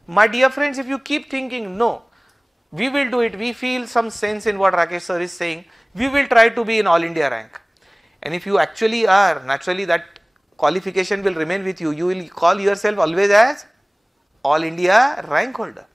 My dear friends, if you keep thinking, no, we will do it, we feel some sense in what Rakesh sir is saying, we will try to be in all India rank. And if you actually are, naturally that qualification will remain with you. You will call yourself always as all India rank holder.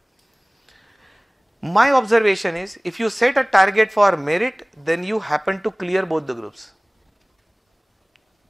My observation is if you set a target for merit, then you happen to clear both the groups.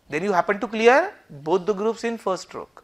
Then you happen to clear both the groups in first stroke.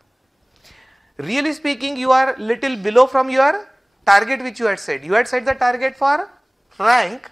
Really speaking, you are little below from your target which you had set. You had set the target for rank,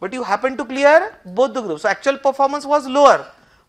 but you happen to clear both the groups. So actual performance was lower,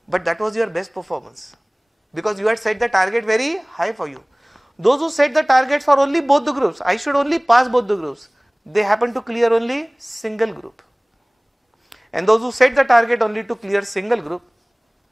but that was your best performance because you had set the target very high for you. Those who set the targets for only both the groups, I should only pass both the groups, they happen to clear only single group. And those who set the target only to clear single group,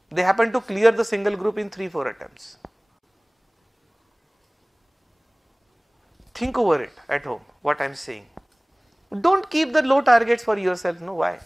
they happen to clear the single group in 3-4 attempts. Think over it at home, what I am saying. Don't keep the low targets for yourself, no why?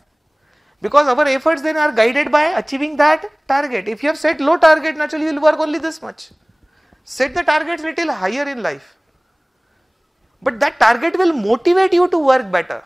Because our efforts then are guided by achieving that target. If you have set low target, naturally you will work only this much. Set the targets little higher in life. But that target will motivate you to work better.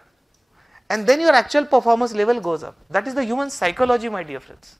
And then your actual performance level goes up. That is the human psychology, my dear friends.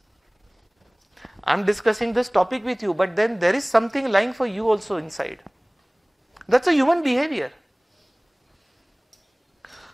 I am discussing this topic with you, but then there is something lying for you also inside. That's a human behavior.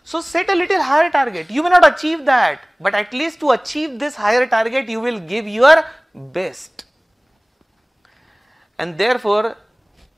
So set a little higher target. You may not achieve that, but at least to achieve this higher target, you will give your best. And therefore,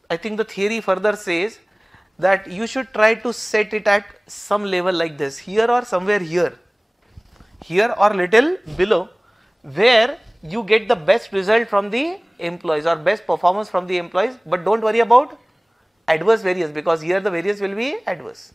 I think the theory further says that you should try to set it at some level like this, here or somewhere here, here or little below, where you get the best result from the employees or best performance from the employees, but don't worry about adverse variance because here the variance will be adverse.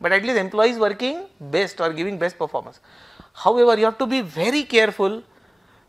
But at least employees working best or giving best performance. However, you have to be very careful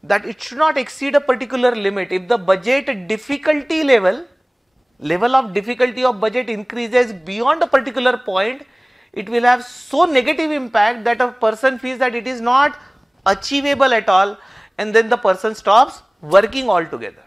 that it should not exceed a particular limit. If the budget difficulty level, level of difficulty of budget increases beyond a particular point, it will have so negative impact that a person feels that it is not achievable at all and then the person stops working altogether.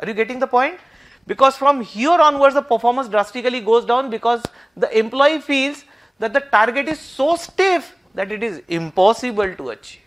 Are you getting the point? Because from here onwards the performance drastically goes down because the employee feels that the target is so stiff that it is impossible to achieve.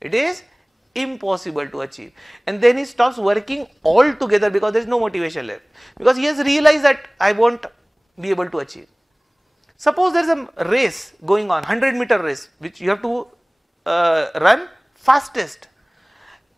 It is impossible to achieve and then he stops working altogether because there is no motivation left because he has realized that I won't be able to achieve. Suppose there is a race going on, 100 meter race, which you have to uh, run fastest.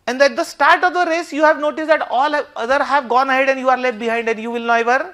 And at the start of the race, you have noticed that all other have gone ahead and you are left behind and you will never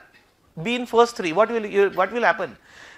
be in first three. What will you, what will happen?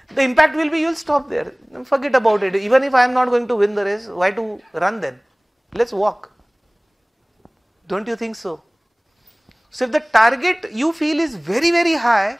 The impact will be you will stop there. Forget about it. Even if I am not going to win the race, why to run then? Let's walk. Don't you think so? So if the target you feel is very very high,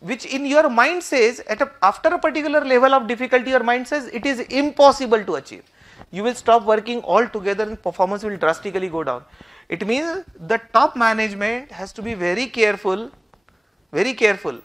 which in your mind says at a, after a particular level of difficulty your mind says it is impossible to achieve you will stop working altogether and performance will drastically go down it means the top management has to be very careful very careful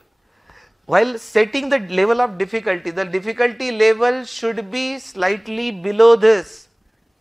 while setting the level of difficulty the difficulty level should be slightly below this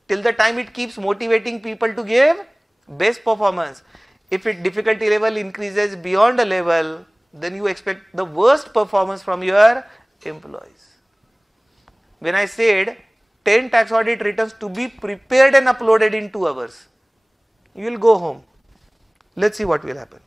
till the time it keeps motivating people to give best performance if it difficulty level increases beyond a level then you expect the worst performance from your employees. When I said 10 tax audit returns to be prepared and uploaded in 2 hours, you will go home. Let's see what will happen.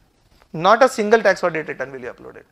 Not a single tax audit return will be uploaded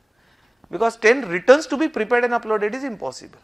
because 10 returns to be prepared and uploaded is impossible.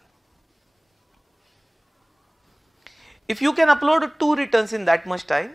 If you can upload 2 returns in that much time,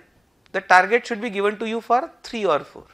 the target should be given to you for 3 or 4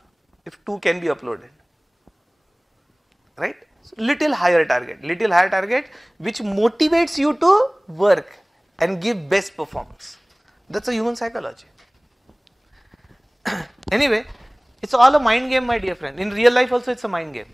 if 2 can be uploaded. Right? So little higher target little higher target which motivates you to work and give best performance. That's a human psychology. Anyway it's all a mind game my dear friend. In real life also it's a mind game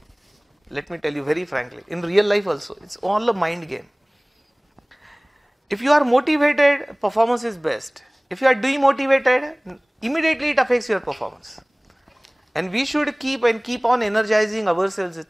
let me tell you very frankly in real life also it's all a mind game. If you are motivated performance is best. If you are demotivated immediately it affects your performance. And we should keep and keep on energizing ourselves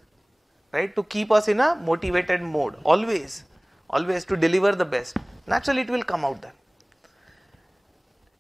right to keep us in a motivated mode always always to deliver the best. Naturally it will come out then.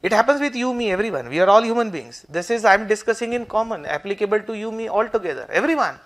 It happens with you me everyone. We are all human beings. This is i am discussing in common applicable to you me all together everyone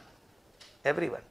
everyone.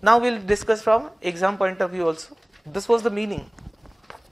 Now we'll discuss from exam point of view also. This was the meaning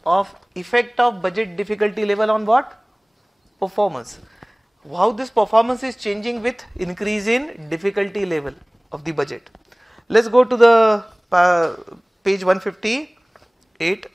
of effect of budget difficulty level on what? Performance. How this performance is changing with increase in difficulty level of the budget. Let us go to the uh, page 158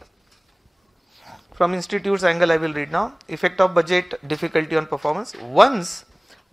from institute's angle I will read now. Effect of budget difficulty on performance. Once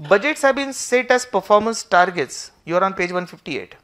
budgets have been set as performance targets you are on page 158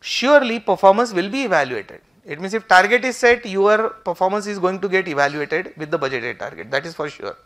surely performance will be evaluated. It means if target is set your performance is going to get evaluated with the budgeted target that is for sure.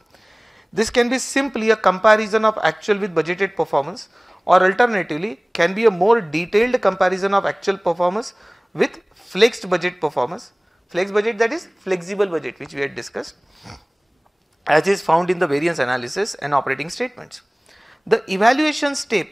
This can be simply a comparison of actual with budgeted performance or alternatively can be a more detailed comparison of actual performance with flexed budget performance. Flex budget that is flexible budget which we had discussed as is found in the variance analysis and operating statements. The evaluation step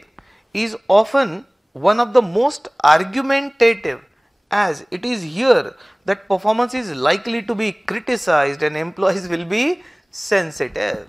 is often one of the most argumentative as it is here that performance is likely to be criticized and employees will be sensitive.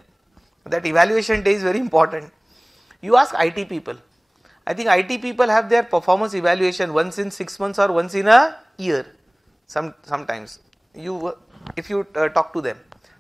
That evaluation day is very important. You ask IT people, I think IT people have their performance evaluation once in 6 months or once in a year, some sometimes you if you uh, talk to them,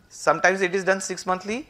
sometimes it is done 6 monthly,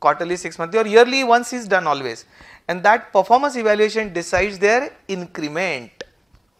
quarterly 6 monthly or yearly once is done always and that performance evaluation decides their increment,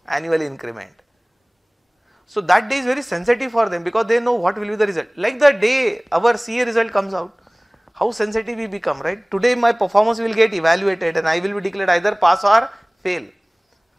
annual increment. So that day is very sensitive for them because they know what will be the result. Like the day our CA result comes out, how sensitive we become, right? Today my performance will get evaluated and I will be declared either pass or fail.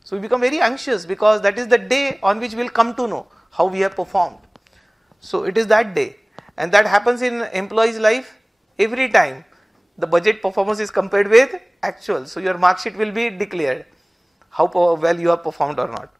So we become very anxious because that is the day on which we will come to know how we have performed. So it is that day and that happens in employee's life every time the budget performance is compared with actual. So your mark sheet will be declared how well you have performed or not.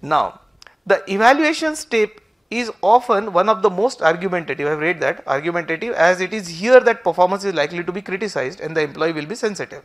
Now the evaluation step is often one of the most argumentative, I have read that argumentative as it is here that performance is likely to be criticized and the employee will be sensitive.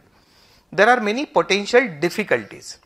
There are many potential difficulties.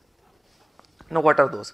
Now what are those?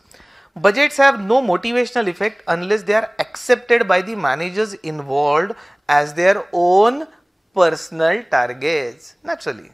Budgets have no motivational effect unless they are accepted by the managers involved as their own personal targets naturally.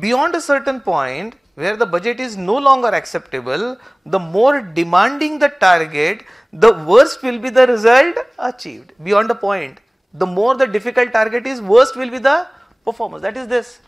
Beyond a certain point, where the budget is no longer acceptable, the more demanding the target, the worst will be the result achieved beyond a point. The more the difficult target is, worst will be the performance. That is this,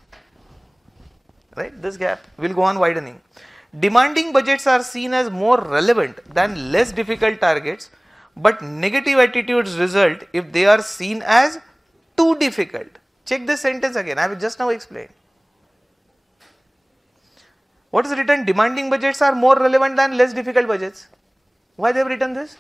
right? This gap will go on widening. demanding budgets are seen as more relevant than less difficult targets, but negative attitudes result if they are seen as too difficult. Check this sentence again, I have just now explained. What is written? Demanding budgets are more relevant than less difficult budgets. Why they have written this?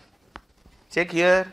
Check here.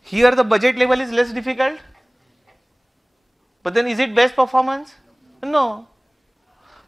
Here the budget level is less difficult. But then is it best performance? No.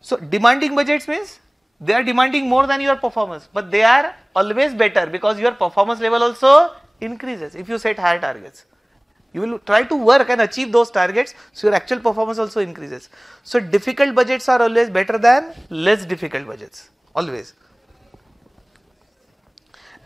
So demanding budgets means they are demanding more than your performance, but they are always better because your performance level also increases if you set higher targets. You will try to work and achieve those targets, so your actual performance also increases. So difficult budgets are always better than less difficult budgets, always.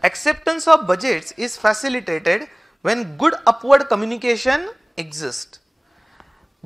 Acceptance of budgets is facilitated when good upward communication exists.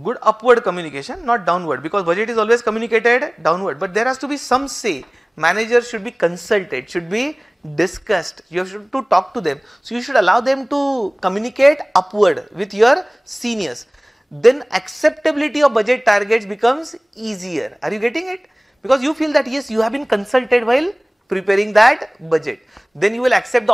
Good upward communication, not downward, because budget is always communicated downward, but there has to be some say. Managers should be consulted, should be discussed, you have to talk to them. So, you should allow them to communicate upward with your seniors. Then acceptability of budget targets becomes easier. Are you getting it? Because you feel that yes, you have been consulted while preparing that budget. Then you will accept the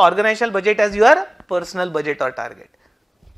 organizational budget as your personal budget or target.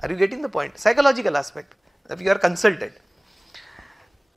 Are you getting the point? Psychological aspect that you are consulted.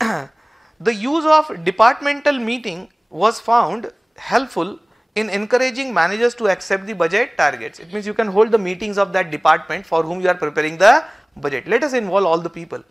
the use of departmental meeting was found helpful in encouraging managers to accept the budget targets. It means you can hold the meetings of that department for whom you are preparing the budget. Let us involve all the people.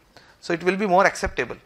So it will be more acceptable.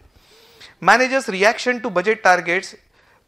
Managers' reaction to budget targets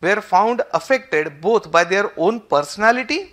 were found affected both by their own personality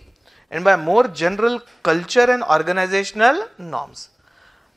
and by more general culture and organizational norms.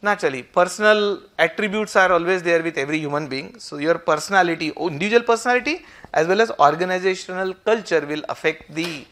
Naturally, personal attributes are always there with every human being. So, your personality, oh, individual personality as well as organizational culture will affect the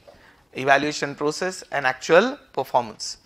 evaluation process and actual performance.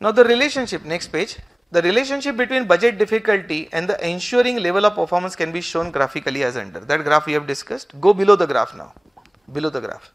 Now, the relationship, next page. The relationship between budget difficulty and the ensuring level of performance can be shown graphically as under. That graph we have discussed. Go below the graph now, below the graph.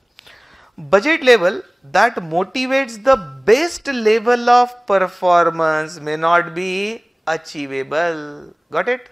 Budget level that motivates the best level of performance may not be achievable. Got it?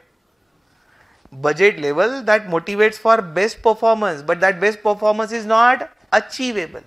Budget level that motivates for best performance, but that best performance is not achievable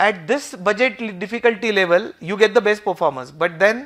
at this budget difficulty level you get the best performance but then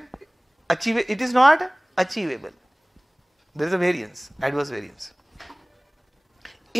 achieve it is not achievable there is a variance adverse variance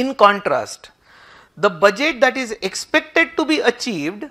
in contrast the budget that is expected to be achieved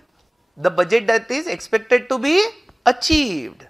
the budget that is expected to be achieved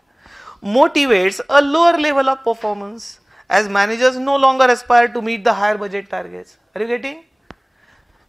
motivates a lower level of performance as managers no longer aspire to meet the higher budget targets are you getting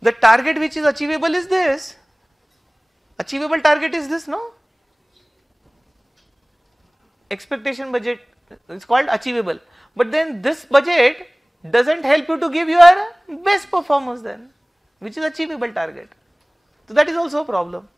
the target which is achievable is this Achievable target is this, no? Expectation budget is called achievable. But then this budget doesn't help you to give your best performance then, which is achievable target. So that is also a problem.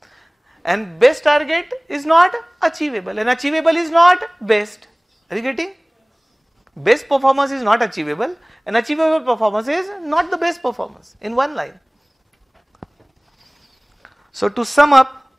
And best target is not achievable and achievable is not best. Are you getting? Best performance is not achievable and achievable performance is not the best performance in one line. So to sum up,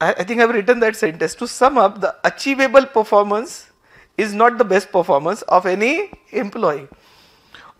I, I think I have written that sentence. To sum up, the achievable performance is not the best performance of any employee.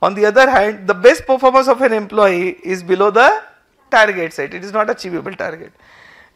On the other hand, the best performance of an employee is below the target set. It is not achievable target.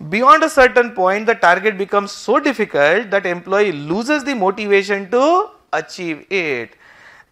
Beyond a certain point, the target becomes so difficult that employee loses the motivation to achieve it.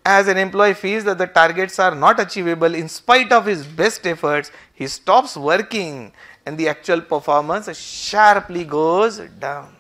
As an employee feels that the targets are not achievable in spite of his best efforts, he stops working and the actual performance sharply goes down.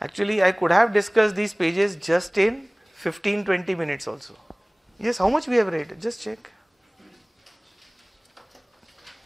Actually, I could have discussed these pages just in 15 20 minutes also. Yes, how much we have read? Just check.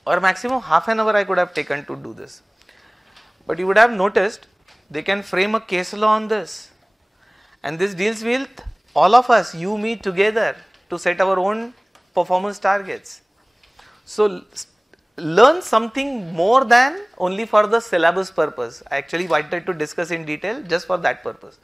Or maximum half an hour I could have taken to do this. But you would have noticed they can frame a case law on this. And this deals with all of us, you, me together to set our own performance targets. So, learn something more than only for the syllabus purpose. I actually wanted to discuss in detail just for that purpose.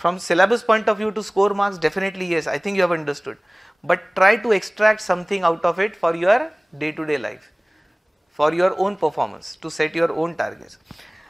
From syllabus point of view to score marks definitely yes, I think you have understood. But try to extract something out of it for your day to day life, for your own performance, to set your own targets.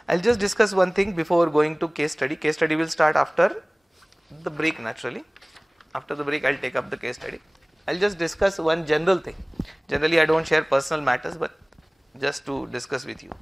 I will just discuss one thing before going to case study. Case study will start after the break naturally. After the break, I'll take up the case study. I'll just discuss one general thing. Generally, I don't share personal matters, but just to discuss with you.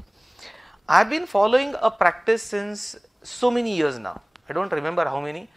I've been following a practice since so many years now. I don't remember how many,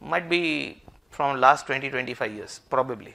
might be from last 20 25 years, probably.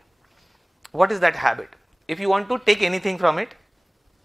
What is that habit? If you want to take anything from it,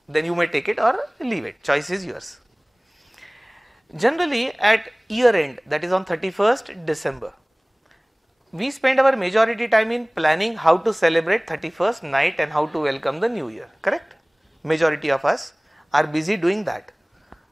then you may take it or leave it. Choice is yours. Generally, at year end, that is on 31st December, we spend our majority time in planning how to celebrate 31st night and how to welcome the new year, correct? Majority of us are busy doing that.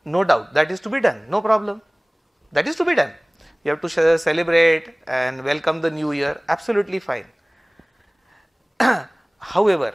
No doubt, that is to be done, no problem. That is to be done. You have to celebrate and welcome the new year, absolutely fine. However,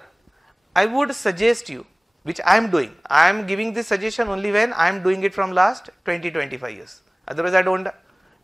I would suggest you, which I am doing, I am giving this suggestion only when I am doing it from last 20 25 years. Otherwise, I don't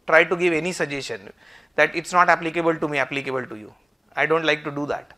try to give any suggestion that it's not applicable to me, applicable to you. I don't like to do that.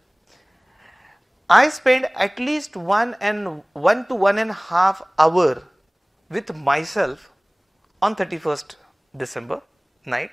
I spend at least one and one to one and a half hour with myself on 31st December night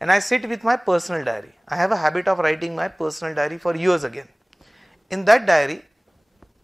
and I sit with my personal diary. I have a habit of writing my personal diary for years again. In that diary,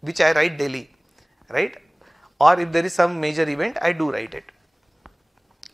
which I write daily, right? Or if there is some major event, I do write it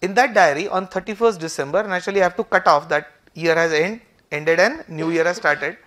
in that diary on 31st December naturally I have to cut off that year has end, ended and new year has started.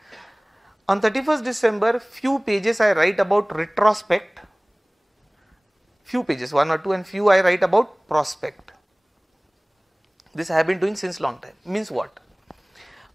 On 31st December few pages I write about retrospect, few pages one or two and few I write about prospect. This I have been doing since long time means what?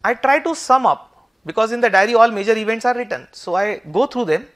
I try to sum up because in the diary all major events are written. So I go through them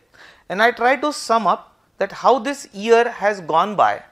and I try to sum up that how this year has gone by,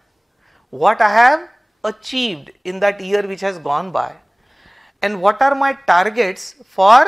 what I have achieved in that year which has gone by and what are my targets for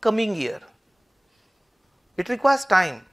coming year. It requires time.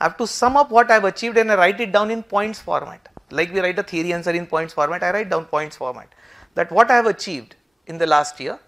I have to sum up what I have achieved and I write it down in points format. Like we write a theory answer in points format, I write down points format. That what I have achieved in the last year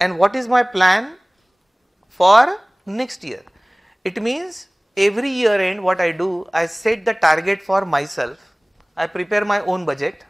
and what is my plan for next year. It means every year end what I do, I set the target for myself. I prepare my own budget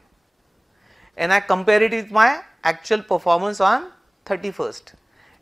and I compare it with my actual performance on 31st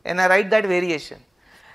and I write that variation.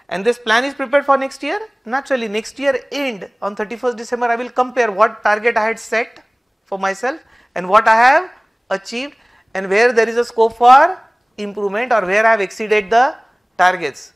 And this plan is prepared for next year. Naturally, next year end on 31st December, I will compare what target I had set for myself and what I have achieved and where there is a scope for improvement or where I have exceeded the targets.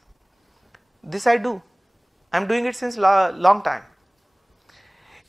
This I do. I am doing it since long time.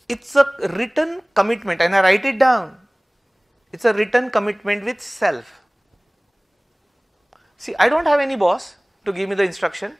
It's a written commitment and I write it down it's a written commitment with self. See, I don't have any boss to give me the instruction,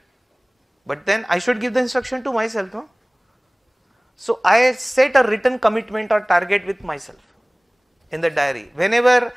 but then I should give the instruction to myself. No? So, I set a written commitment or target with myself in the diary. Whenever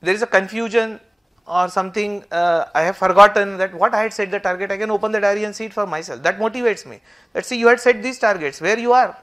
there is a confusion or something uh, I have forgotten that what I had set the target, I can open the diary and see it for myself. That motivates me. Let's see, you had set these targets, where you are,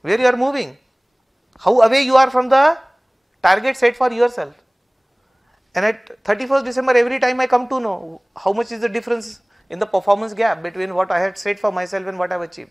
where you are moving, how away you are from the target set for yourself. And at 31st December, every time I come to know how much is the difference in the performance gap between what I had set for myself and what I have achieved.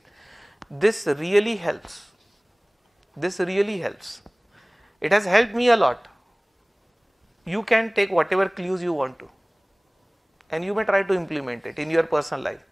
This really helps. This really helps. It has helped me a lot. You can take whatever clues you want to and you may try to implement it in your personal life.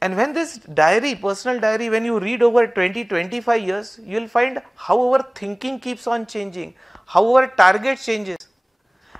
And when this diary, personal diary, when you read over 20, 25 years, you will find how our thinking keeps on changing, how our target changes.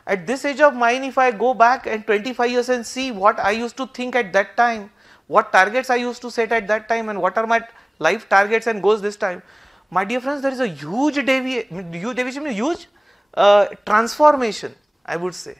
At this age of mine, if I go back and 25 years and see what I used to think at that time, what targets I used to set at that time and what are my life targets and goals this time, my dear friends, there is a huge deviation, huge deviation, huge uh, transformation, I would say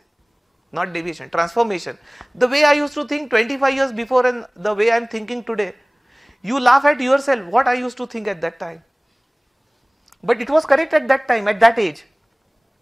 not deviation, transformation. The way I used to think 25 years before and the way I am thinking today, you laugh at yourself what I used to think at that time. But it was correct at that time, at that age.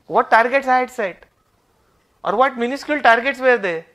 What targets I had set or what minuscule targets were there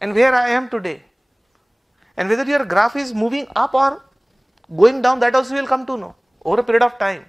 and where I am today. And whether your graph is moving up or going down that also you will come to know over a period of time.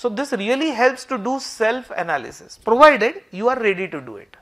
So this really helps to do self analysis provided you are ready to do it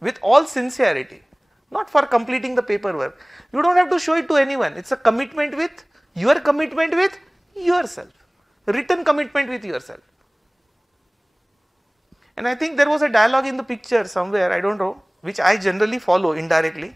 with all sincerity, not for completing the paperwork. You don't have to show it to anyone. It's a commitment with your commitment with yourself, written commitment with yourself. And I think there was a dialogue in the picture somewhere, I don't know, which I generally follow indirectly.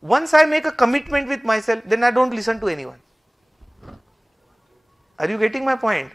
Once I make a commitment with myself, then I don't listen to anyone. Are you getting my point?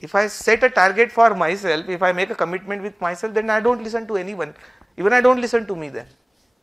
If I set a target for myself, if I make a commitment with myself, then I don't listen to anyone. Even I don't listen to me then,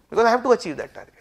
because I have to achieve that target.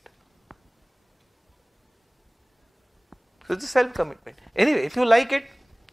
So it's a self commitment. Anyway, if you like it,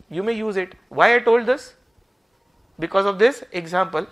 you may use it. Why I told this? Because of this example.